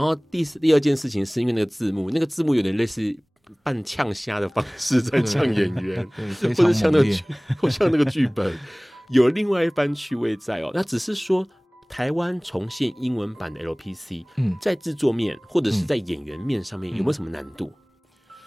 后第四第二件事情是因为那个字幕，那个字幕有点类似。半呛虾的方式在呛演员，或者像那个剧，或像那个剧本，有另外一番趣味在哦。那只是说，台湾重现英文版的 LPC，嗯，在制作面或者是在演员面上面有没有什么难度？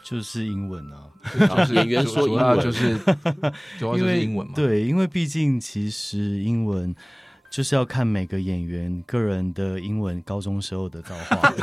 就是英文啊，就是演员说英文，就是主要就是英文嘛。对，因为毕竟其实英文。就是要看每个演员个人的英文高中时候的造化，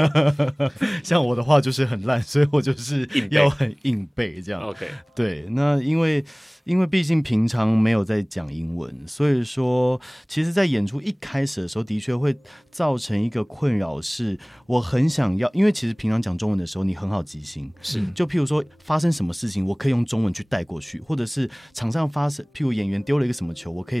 像我的话就是很烂，所以我就是要很硬背这样。OK，对，那因为因为毕竟平常没有在讲英文，所以说其实，在演出一开始的时候，的确会造成一个困扰，是我很想要，因为其实平常讲中文的时候，你很好即兴，是就譬如说发生什么事情，我可以用中文去带过去，或者是场上发生，譬如演员丢了一个什么球，我可以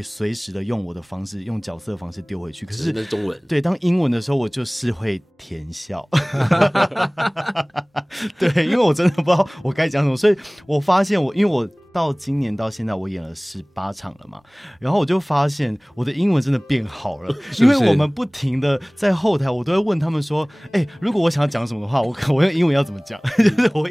随时的用我的方式。用角色的方式丢回去，可是，是中文。对，当英文的时候，我就是会甜笑。对，因为我真的不知道我该讲什么，所以我发现我，因为我到今年到现在，我演了十八场了嘛，然后我就发现我的英文真的变好了，是不是？因为我们不停的在后台，我都会问他们说，哎、欸，如果我想要讲什么的话，我 我用英文要怎么讲？就是我会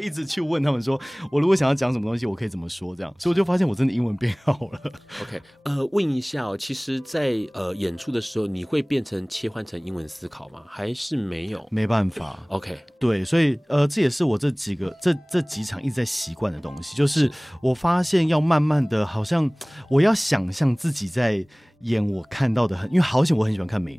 一直去问他们说，我如果想要讲什么东西，我可以怎么说？这样，所以我就发现我真的英文变好了。OK，呃，问一下哦，其实在，在呃演出的时候，你会变成切换成英文思考吗？还是没有？没办法。OK，对，所以呃，这也是我这几个这这几场一直在习惯的东西，就是我发现要慢慢的，好像我要想象自己在演我看到的很，因为好险我很喜欢看美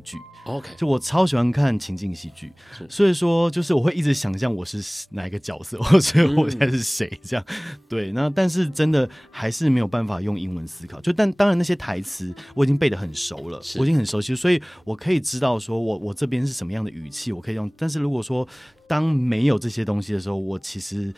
剧。OK，就我超喜欢看情景喜剧，所以说就是我会一直想象我是哪一个角色，或者我现在是谁这样。嗯、对，那但是真的还是没有办法用英文思考。就但当然那些台词我已经背得很熟了，我已经很熟悉，所以我可以知道说我我这边是什么样的语气，我可以用。但是如果说当没有这些东西的时候，我其实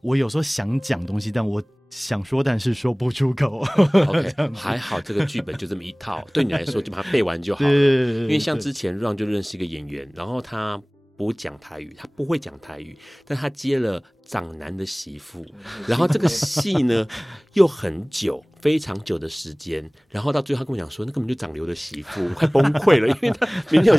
我有时候想讲东西，但我。想说，但是说不出口。OK，还好这个剧本就这么一套，对你来说就把它背完就好了。因为像之前 Run 就认识一个演员，然后他不讲台语，他不会讲台语，但他接了长男的媳妇，然后这个戏呢又很久，非常久的时间，然后到最后他跟我讲说，那根本就长刘的媳妇，我快崩溃了，因为他明天有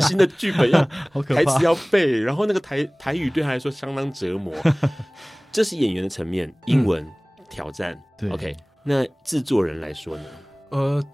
新的剧本要台词要背，然后那个台台语对他来说相当折磨。这是演员的层面，英文。嗯挑战，对，OK。那制作人来说呢？呃，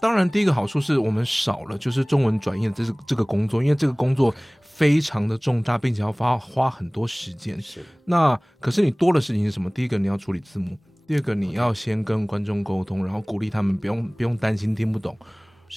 当然，第一个好处是我们少了就是中文转译这是这个工作，因为这个工作非常的重大，并且要花花很多时间。是。那可是你多的事情是什么？第一个你要处理字幕，第二个你要先跟观众沟通，然后鼓励他们不用不用担心听不懂，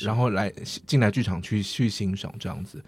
然后来进来剧场去去欣赏这样子。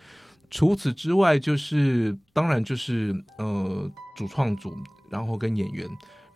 除此之外，就是当然就是呃主创组，然后跟演员。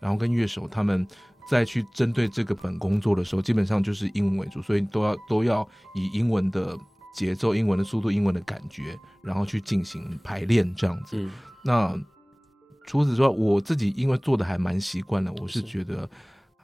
然后跟乐手他们再去针对这个本工作的时候，基本上就是英文为主，所以都要都要以英文的节奏、英文的速度、英文的感觉，然后去进行排练这样子。嗯、那除此之外，我自己因为做的还蛮习惯的，我是觉得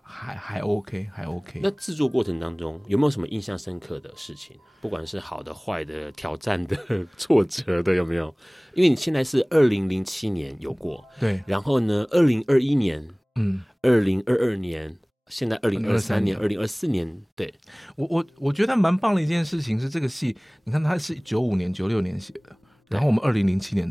还还 OK，还 OK。那制作过程当中有没有什么印象深刻的事情？不管是好的、坏的、挑战的、挫折的，有没有？因为你现在是二零零七年有过，对，然后呢，二零二一年。嗯，二零二二年，现在二零二三年，二零二四年，对，我我我觉得蛮棒的一件事情是这个戏，你看它是九五年、九六年写的，然后我们二零零七年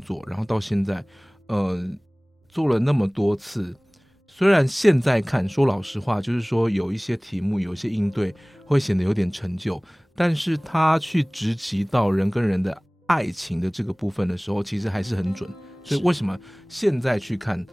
做，然后到现在，呃，做了那么多次，虽然现在看，说老实话，就是说有一些题目，有一些应对会显得有点陈旧，但是他去直击到人跟人的爱情的这个部分的时候，其实还是很准，所以为什么现在去看？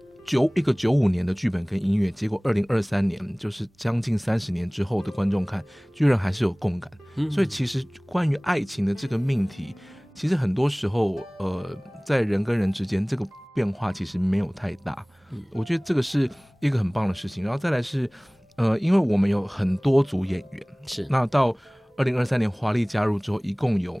九一个九五年的剧本跟音乐，结果二零二三年就是将近三十年之后的观众看，居然还是有共感。嗯，所以其实关于爱情的这个命题，其实很多时候，呃，在人跟人之间这个变化其实没有太大。嗯，我觉得这个是一个很棒的事情。然后再来是，呃，因为我们有很多组演员，是那到二零二三年华丽加入之后，一共有。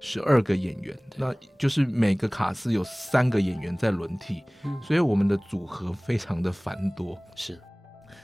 十二个演员，那就是每个卡司有三个演员在轮替，嗯，所以我们的组合非常的繁多。是，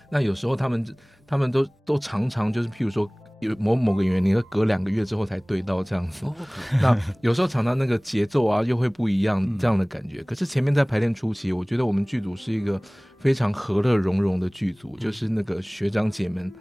那有时候他们他们都都常常就是，譬如说有某某个演员，你要隔两个月之后才对到这样子。哦，那有时候常常那个节奏啊又会不一样，这样的感觉。嗯。可是前面在排练初期，我觉得我们剧组是一个非常和乐融融的剧组，就是那个学长姐们。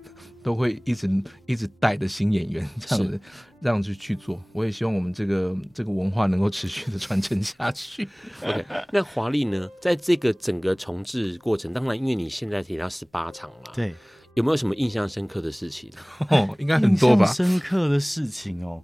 都会一直一直带着新演员这样子，这样子去做。我也希望我们这个这个文化能够持续的传承下去。OK，那华丽呢，在这个整个重置过程，当然因为你现在提到十八场了，对，有没有什么印象深刻的事情？哦，应该很多吧。深刻的事情哦，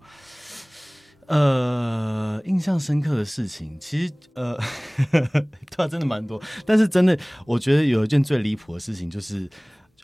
呃，印象深刻的事情，其实呃，对啊，真的蛮多。但是真的，我觉得有一件最离谱的事情就是。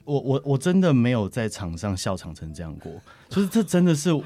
我我我真的没有在场上笑场成这样过，就是这真的是我，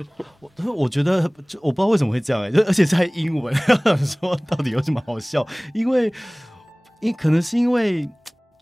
我觉得就我不知道为什么会这样哎、欸，就而且在英文，说到底有什么好笑？因为因可能是因为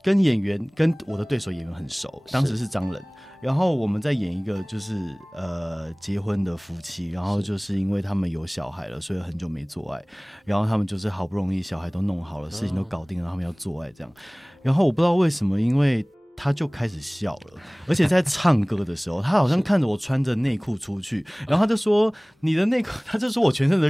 跟演员跟我的对手演员很熟，当时是张冷，然后我们在演一个就是呃结婚的夫妻，然后就是因为他们有小孩了，所以很久没做爱，然后他们就是好不容易小孩都弄好了，事情都搞定了，他们要做爱这样，然后我不知道为什么，因为。他就开始笑了，而且在唱歌的时候，他好像看着我穿着内裤出去，然后他就说：“你的内裤。”他就说我全身的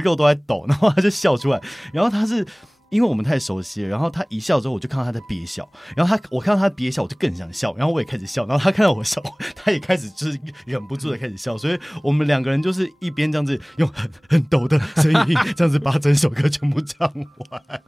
肉都在抖，然后他就笑出来。然后他是因为我们太熟悉了，然后他一笑之后，我就看到他在憋笑，然后他我看到他憋笑，我就更想笑，然后我也开始笑，然后他看到我笑，他也开始就是忍不住的开始笑，所以我们两个人就是一边这样子用很很抖的声音，这样子把整首歌全部唱完。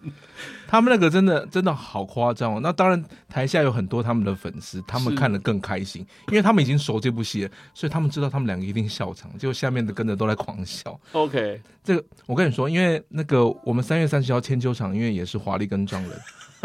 他们那个真的真的好夸张哦！那当然台下有很多他们的粉丝，他们看得更开心，因为他们已经熟这部戏了，所以他们知道他们两个一定笑场，结果下面的跟着都在狂笑。OK，这个我跟你说，因为那个我们三月三十号千秋场，因为也是华丽跟张仁。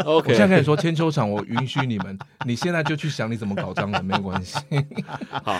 OK，我现在跟你说千秋场，我允许你们，你现在就去想你怎么搞张仁，没有关系。好，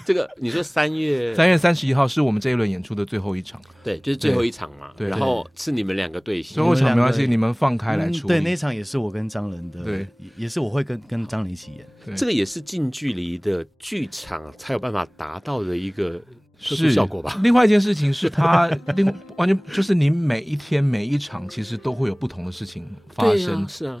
这个你说三月三月三十一号是我们这一轮演出的最后一场，对，就是最后一场嘛。对，然后是你们两个对戏，最后一场没关系，你们放开来处理。对，那场也是我跟张仁的，对，也是我会跟跟张仁一起演。这个也是近距离的剧场才有办法达到的一个。是效果吧。另外一件事情是，他另完全就是你每一天每一场其实都会有不同的事情发生，啊是啊，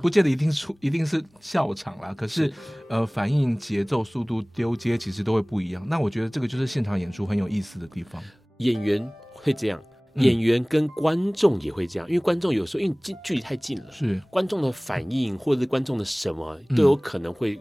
不见得一定出一定是笑场啦。可是，是呃，反应、节奏、速度、丢接其实都会不一样。那我觉得这个就是现场演出很有意思的地方。演员会这样，演员跟观众也会这样，嗯、因为观众有时候因为近距离太近了，是观众的反应或者是观众的什么都有可能会。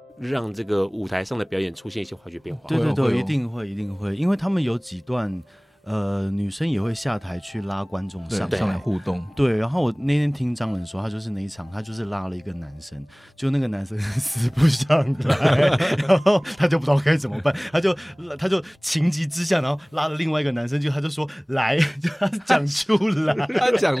让这个舞台上的表演出现一些化学变化。对对对，一定会，一定会，因为他们有几段。呃，女生也会下台去拉观众上上来互动。对，然后我那天听张伦说，他就是那一场，他就是拉了一个男生，就那个男生死不上来，然后他就不知道该怎么办，他就他就情急之下，然后拉了另外一个男生，就他就说来，就 他讲出来，他讲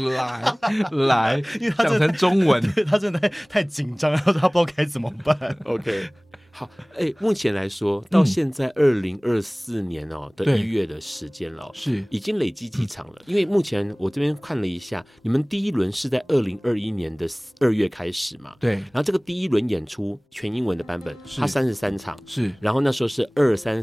来来，因为他讲成中文，他真的太太紧张，然后他不知道该怎么办。OK。好，哎、欸，目前来说，到现在二零二四年哦的一月的时间了，是已经累积几场了。因为目前我这边看了一下，你们第一轮是在二零二一年的二月开始嘛？对。然后这个第一轮演出全英文的版本，它三十三场，是。然后那时候是二三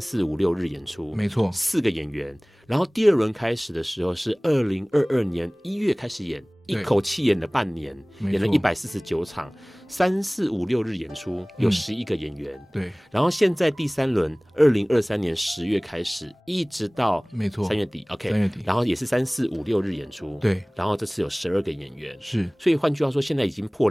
四五六日演出，没错，四个演员。然后第二轮开始的时候是二零二二年一月开始演，一口气演了半年，演了一百四十九场。三四五六日演出有十一个演员，嗯，对。然后现在第三轮，二零二三年十月开始，一直到没错三月底，OK，三月底。然后也是三四五六日演出，对。然后这次有十二个演员，是。所以换句话说，现在已经破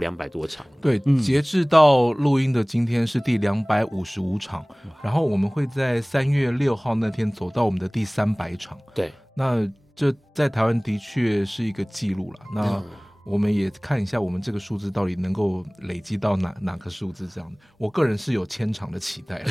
两百多场。对，嗯，截至到录音的今天是第两百五十五场，然后我们会在三月六号那天走到我们的第三百场。对，那这在台湾的确是一个记录了。那。嗯我们也看一下，我们这个数字到底能够累积到哪哪个数字？这样，我个人是有千场的期待。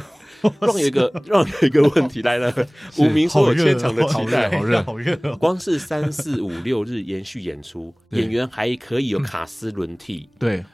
让有一个 让有一个问题来了，五名说有千场的期待，好热，好热。光是三四五六日延续演出，演员还可以有卡斯轮替。对，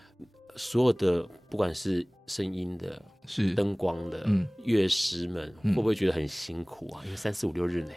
所有的不管是声音的、是灯光的、嗯，乐师们会不会觉得很辛苦啊？因为三四五六日内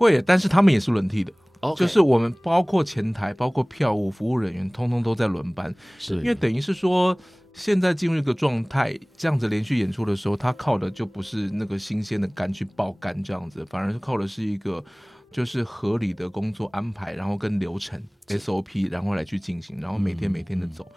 会，但是他们也是轮替的。Okay. 就是我们包括前台、包括票务、服务人员，通通都在轮班，是因为等于是说，现在进入一个状态，这样子连续演出的时候，他靠的就不是那个新鲜的肝去爆肝这样子，反而是靠的是一个就是合理的工作安排，然后跟流程 SOP，然后来去进行，然后每天每天的走。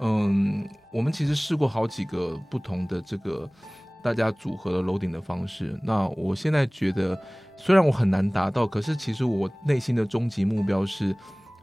嗯，嗯，我们其实试过好几个不同的这个。大家组合的楼顶的方式，那我现在觉得，虽然我很难达到，可是其实我内心的终极目标是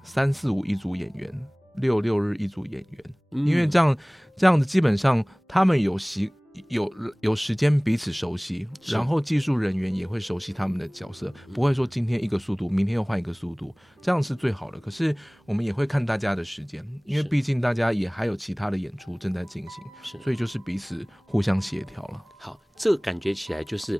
三四五一组演员，六六日一组演员，嗯、因为这样这样子基本上他们有习。有有时间彼此熟悉，然后技术人员也会熟悉他们的角色，不会说今天一个速度，明天又换一个速度，这样是最好的。可是我们也会看大家的时间，因为毕竟大家也还有其他的演出正在进行，是，所以就是彼此互相协调了。好，这个感觉起来就是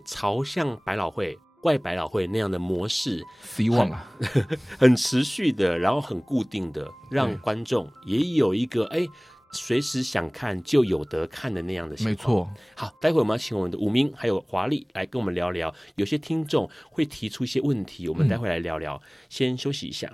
朝向百老汇、怪百老汇那样的模式，希望啊，很持续的，然后很固定的，让观众也有一个哎。随时想看就有得看的那样的情况。没错。好，待会我们要请我们的武明还有华丽来跟我们聊聊。有些听众会提出一些问题，我们待会来聊聊。嗯、先休息一下。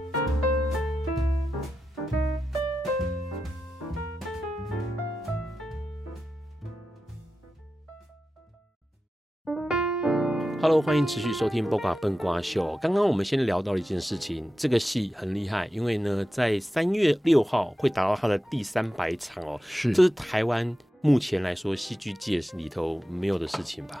欢迎持续收听《八卦笨瓜秀》。刚刚我们先聊到了一件事情，这个戏很厉害，因为呢，在三月六号会达到它的第三百场哦，是，这是台湾目前来说戏剧界里头没有的事情吧？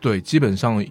对，基本上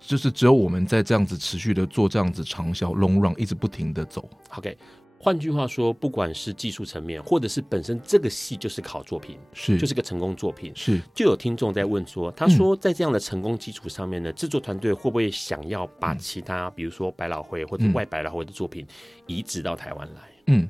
就是只有我们在这样子持续的做这样子长销 long run，一直不停的走。OK。换句话说，不管是技术层面，或者是本身这个戏就是个好作品，是就是个成功作品，是就有听众在问说，他说在这样的成功基础上面呢，制、嗯、作团队会不会想要把其他，嗯、比如说百老汇或者外百老汇的作品移植到台湾来？嗯，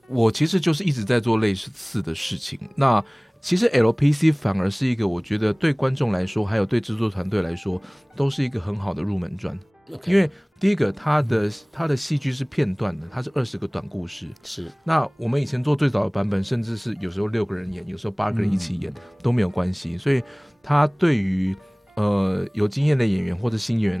我其实就是一直在做类似的事情。那其实 LPC 反而是一个我觉得对观众来说，还有对制作团队来说，都是一个很好的入门砖。Okay. 因为第一个，它的它的戏剧是片段的，它是二十个短故事。是。那我们以前做最早的版本，甚至是有时候六个人演，有时候八个人一起演、嗯、都没有关系。所以，它对于呃有经验的演员或者新演员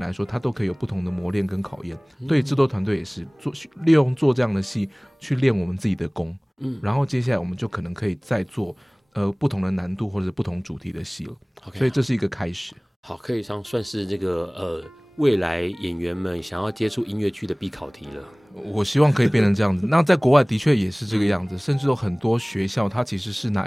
来说，他都可以有不同的磨练跟考验。嗯、对制作团队也是做利用做这样的戏去练我们自己的功。嗯。然后接下来我们就可能可以再做呃不同的难度或者是不同主题的戏了。所以这是一个开始。好，可以上算是这个呃。未来演员们想要接触音乐剧的必考题了。我希望可以变成这样子。那在国外的确也是这个样子，甚至有很多学校，它其实是拿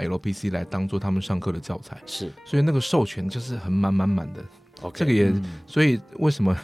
LPC 来当做他们上课的教材。是，所以那个授权就是很满满满的。这个也，嗯、所以为什么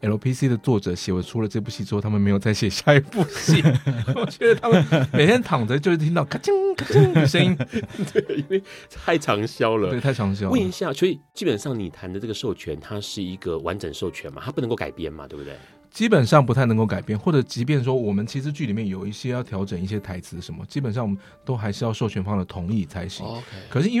？LPC 的作者写出了这部戏之后，他们没有再写下一部戏。我觉得他们每天躺着就是听到咔嚓咔嚓的声音，对，因为太长销了，对，太长销了。问一下，所以基本上你谈的这个授权，它是一个完整授权嘛？它不能够改编嘛？对不对？基本上不太能够改编，或者即便说我们其实剧里面有一些要调整一些台词什么，基本上我们都还是要授权方的同意才行。OK。可是因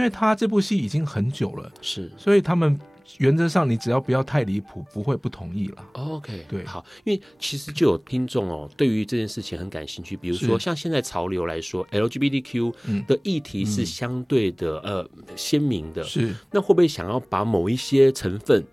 为他这部戏已经很久了，是，所以他们。原则上，你只要不要太离谱，不会不同意了。OK，对，好，因为其实就有听众哦，对于这件事情很感兴趣。比如说，像现在潮流来说，LGBTQ 的议题是相对的、嗯、呃鲜明的，是那会不会想要把某一些成分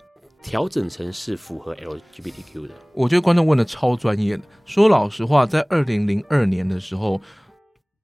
调整成是符合 LGBTQ 的？我觉得观众问的超专业的。说老实话，在二零零二年的时候。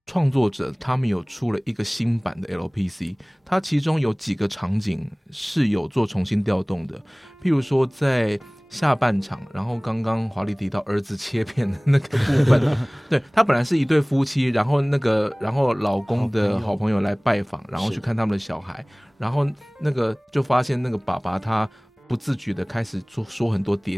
创作者他们有出了一个新版的 LPC，它其中有几个场景是有做重新调动的，譬如说在下半场，然后刚刚华丽提到儿子切片的那个部分，对，他本来是一对夫妻，然后那个然后老公的好朋友来拜访，然后去看他们的小孩，然后那个就发现那个爸爸他不自觉的开始说说很多叠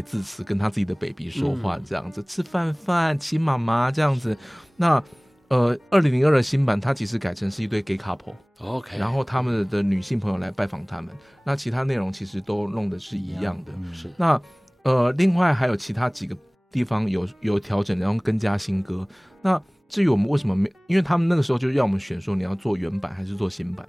字词，跟他自己的 baby 说话，这样子、嗯、吃饭饭亲妈妈这样子，那。呃，二零零二的新版，它其实改成是一对 gay couple，OK，然后他们的女性朋友来拜访他们，那其他内容其实都弄的是一样的。是，那呃，另外还有其他几个地方有有调整，然后更加新歌。那至于我们为什么没，因为他们那个时候就让我们选说你要做原版还是做新版，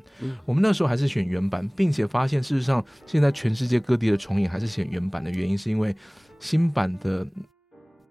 嗯，我们那时候还是选原版，并且发现事实上现在全世界各地的重影还是选原版的原因，是因为新版的。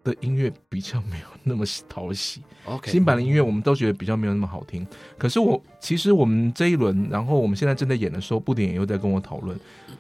的音乐比较没有那么讨喜，OK，新版的音乐我们都觉得比较没有那么好听。可是我其实我们这一轮，然后我们现在正在演的时候，布点也又在跟我讨论，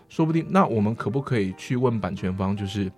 说不定那我们可不可以去问版权方，就是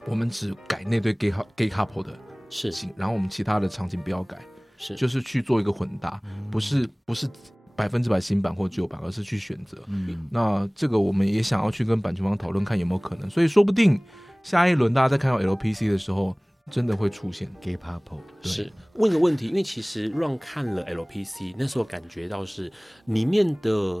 我们只改那对 gay gay couple 的事情，然后我们其他的场景不要改，是。就是去做一个混搭，不是不是百分之百新版或旧版，而是去选择。嗯，那这个我们也想要去跟版权方讨论，看有没有可能，所以说不定。下一轮大家在看到 LPC 的时候，真的会出现 gay couple。是问个问题，因为其实让看了 LPC 那时候感觉到是里面的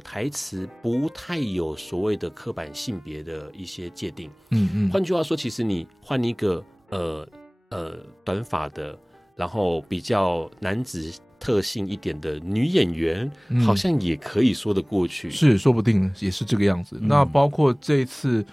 台词不太有所谓的刻板性别的一些界定。嗯嗯。换句话说，其实你换一个呃呃短发的，然后比较男子特性一点的女演员，嗯、好像也可以说得过去。是，说不定也是这个样子。嗯、那包括这一次。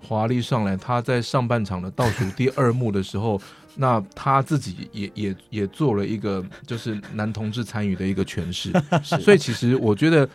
华丽上来，他在上半场的倒数第二幕的时候，那他自己也也也做了一个就是男同志参与的一个诠释，所以其实我觉得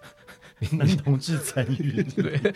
男同志参与对，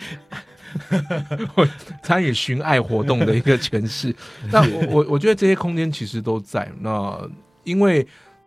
参与寻爱活动的一个诠释。那我我我觉得这些空间其实都在。那因为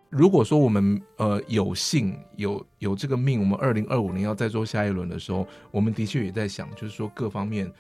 如果说我们呃有幸有有这个命，我们二零二五年要再做下一轮的时候，我们的确也在想，就是说各方面。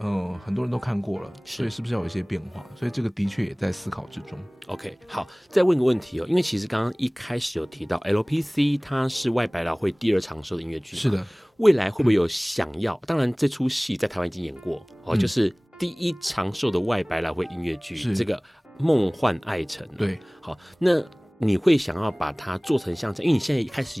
嗯、呃，很多人都看过了，所以是不是要有一些变化？所以这个的确也在思考之中。OK，好，再问个问题哦，因为其实刚刚一开始有提到 LPC，它是外百老汇第二长寿的音乐剧，是的。未来会不会有想要？嗯、当然，这出戏在台湾已经演过哦，就是第一长寿的外百老汇音乐剧，是这个《梦幻爱城》。对，好，那你会想要把它做成像这样？因为你现在开始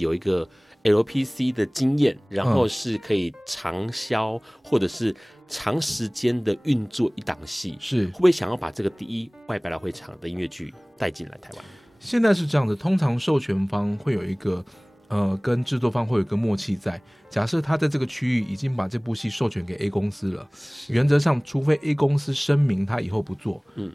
有一个。LPC 的经验，然后是可以长销或者是长时间的运作一档戏，是会不会想要把这个第一外百老汇场的音乐剧带进来台湾？现在是这样的，通常授权方会有一个。呃，跟制作方会有一个默契在。假设他在这个区域已经把这部戏授权给 A 公司了，原则上，除非 A 公司声明他以后不做，嗯，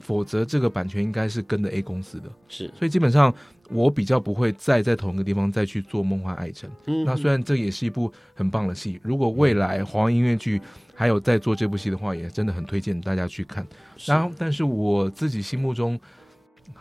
否则这个版权应该是跟着 A 公司的。是，所以基本上我比较不会再在同一个地方再去做《梦幻爱城》。嗯，那虽然这也是一部很棒的戏，如果未来华文音乐剧还有在做这部戏的话，也真的很推荐大家去看。然后，但是我自己心目中。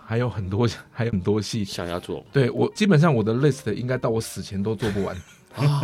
还有很多，还有很多戏想要做。对，我基本上我的 list 应该到我死前都做不完啊，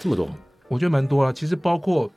这么多，我觉得蛮多了。其实包括，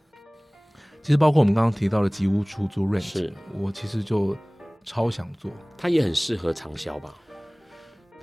其实包括我们刚刚提到的吉屋出租 Rent，是我其实就超想做。它也很适合长销吧？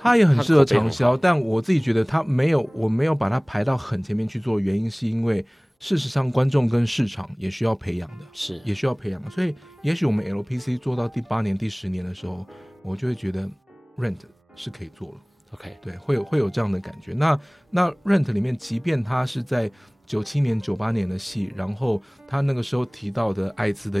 它也很适合长销，但我自己觉得它没有，我没有把它排到很前面去做。原因是因为事实上观众跟市场也需要培养的，是也需要培养的。所以也许我们 LPC 做到第八年、第十年的时候。我就会觉得，Rent 是可以做了。OK，对，会有会有这样的感觉。那那 Rent 里面，即便他是在九七年、九八年的戏，然后他那个时候提到的艾滋的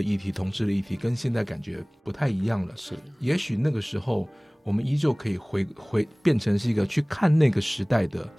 议题、同志的议题，跟现在感觉不太一样了。是，也许那个时候我们依旧可以回回变成是一个去看那个时代的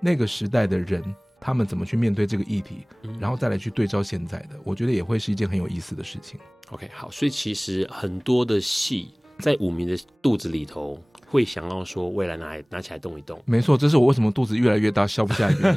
那个时代的人，他们怎么去面对这个议题，然后再来去对照现在的，我觉得也会是一件很有意思的事情。OK，好，所以其实很多的戏。在五迷的肚子里头，会想要说未来拿来拿起来动一动。没错，这是我为什么肚子越来越大，消不下的原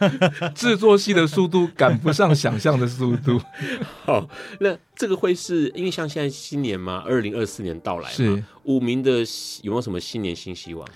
因。制作戏的速度赶不上想象的速度。好，那这个会是因为像现在新年嘛，二零二四年到来嘛，是五迷的有没有什么新年新希望？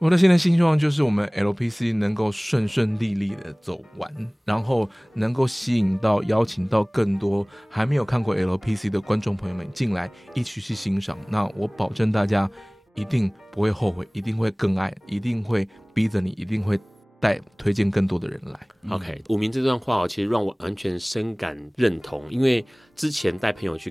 我的现在新希望就是我们 LPC 能够顺顺利利的走完，然后能够吸引到、邀请到更多还没有看过 LPC 的观众朋友们进来一起去欣赏。那我保证大家一定不会后悔，一定会更爱，一定会逼着你，一定会。带推荐更多的人来，OK。五明这段话哦，其实让我完全深感认同。因为之前带朋友去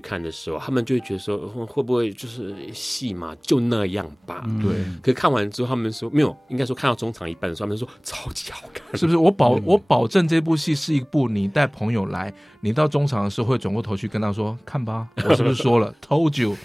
看的时候，他们就会觉得说，会不会就是戏嘛，就那样吧？对。可是看完之后，他们说没有，应该说看到中场一半的时候，他们说超级好看，是不是？我保我保证这部戏是一部你带朋友来，你到中场的时候会转过头去跟他说，看吧，我是不是说了，Told you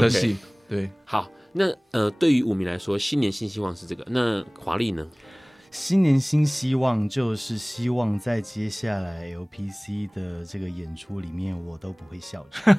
的戏？对。好，那呃，对于五明来说，新年新希望是这个。那华丽呢？新年新希望就是希望在接下来 LPC 的这个演出里面，我都不会笑着。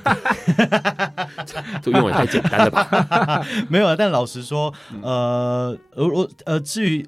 这个用语太简单了吧？没有啊，但老实说，呃，我，我呃，至于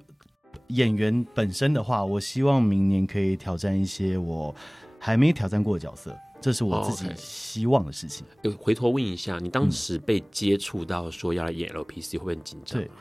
演员本身的话，我希望明年可以挑战一些我还没挑战过的角色，这是我自己希望的事情。有、oh, okay. 回头问一下，你当时被接触到说要来演 LPC，会不会很紧张？对。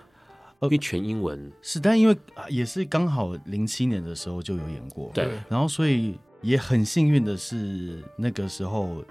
因为全英文是，但因为也是刚好零七年的时候就有演过，对，然后所以也很幸运的是那个时候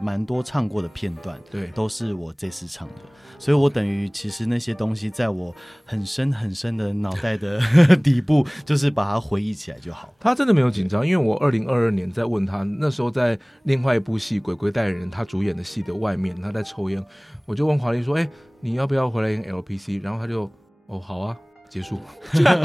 蛮多唱过的片段，对，都是我这次唱的，所以我等于其实那些东西在我很深很深的脑袋的 底部，就是把它回忆起来就好。他真的没有紧张，因为我二零二二年在问他，那时候在另外一部戏《鬼鬼代言人》他主演的戏的外面，他在抽烟，我就问华丽说：“哎，你要不要回来演 LPC？” 然后他就。哦，好啊，结束。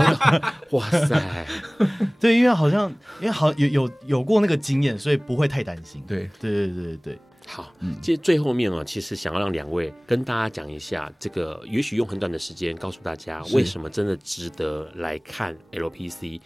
哇塞，对，因为好像因为好有有有过那个经验，所以不会太担心。对，对，对，对，对。好，嗯，其实最后面啊，其实想要让两位跟大家讲一下，这个也许用很短的时间告诉大家，为什么真的值得来看 LPC。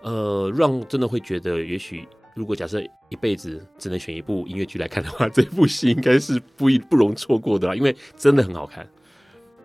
呃，让真的会觉得，也许如果假设一辈子只能选一部音乐剧来看的话，这部戏应该是不不容错过的啦，因为真的很好看。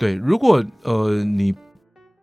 对，如果呃你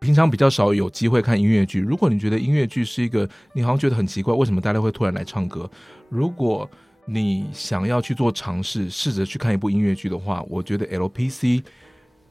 平常比较少有机会看音乐剧，如果你觉得音乐剧是一个你好像觉得很奇怪，为什么大家会突然来唱歌？如果你想要去做尝试，试着去看一部音乐剧的话，我觉得 LPC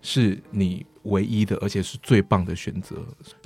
是你唯一的，而且是最棒的选择。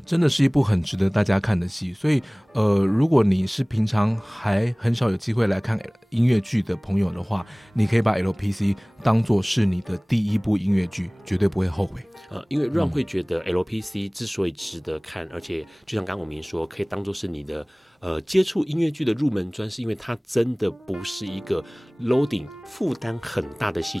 真的是一部很值得大家看的戏。所以，呃，如果你是平常还很少有机会来看音乐剧的朋友的话，你可以把 LPC 当做是你的第一部音乐剧，绝对不会后悔。呃，因为 Ron 会觉得 LPC 之所以值得看，嗯、而且就像刚刚我明说，可以当做是你的。呃，接触音乐剧的入门砖，是因为它真的不是一个 loading 负担很大的戏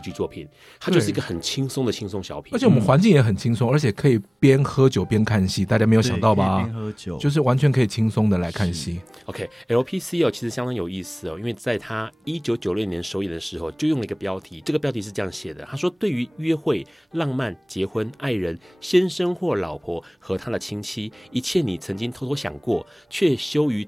剧作品，它就是一个很轻松的轻松小品。而且我们环境也很轻松，而且可以边喝酒边看戏，大家没有想到吧？边喝酒，就是完全可以轻松的来看戏。OK，LPC 哦，其实相当有意思哦，因为在他一九九六年首演的时候，就用了一个标题，这个标题是这样写的：他说，对于约会、浪漫、结婚、爱人、先生或老婆和他的亲戚，一切你曾经偷偷想过却羞于。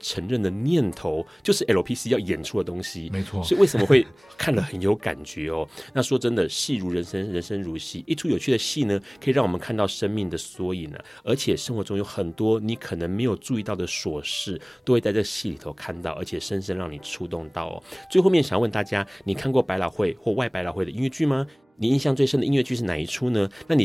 承认的念头就是 LPC 要演出的东西，没错。所以为什么会看了很有感觉哦？那说真的，戏如人生，人生如戏。一出有趣的戏呢，可以让我们看到生命的缩影呢、啊。而且生活中有很多你可能没有注意到的琐事，都会在这戏里头看到，而且深深让你触动到哦。最后面想问大家，你看过百老汇或外百老汇的音乐剧吗？你印象最深的音乐剧是哪一出呢？那你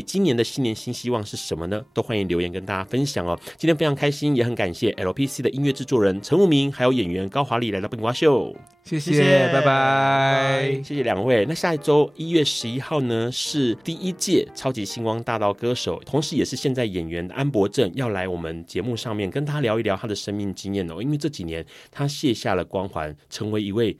今年的新年新希望是什么呢？都欢迎留言跟大家分享哦。今天非常开心，也很感谢 LPC 的音乐制作人陈武明，还有演员高华丽来到笨瓜秀。谢谢，拜拜，谢谢两位。那下一周一月十一号呢，是第一届超级星光大道歌手，同时也是现在演员的安博正要来我们节目上面跟他聊一聊他的生命经验哦。因为这几年他卸下了光环，成为一位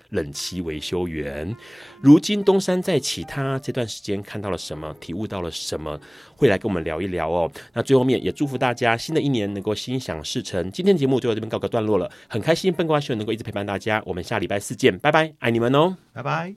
冷气维修员。如今东山再起，他这段时间看到了什么，体悟到了什么，会来跟我们聊一聊哦。那最后面也祝福大家新的一年能够心想事成。今天节目就到这边告个段落了，很开心笨瓜秀能够一直陪伴大家。我们下礼拜四见，拜拜，爱你们哦，拜拜。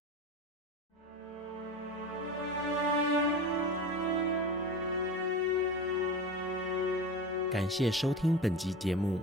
感谢收听本集节目，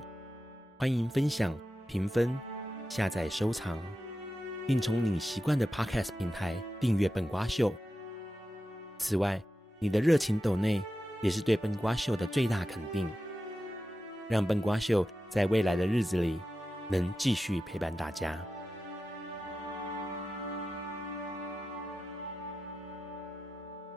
欢迎分享、评分、下载、收藏。并从你习惯的 Podcast 平台订阅笨瓜秀。此外，你的热情抖内也是对笨瓜秀的最大肯定，让笨瓜秀在未来的日子里能继续陪伴大家。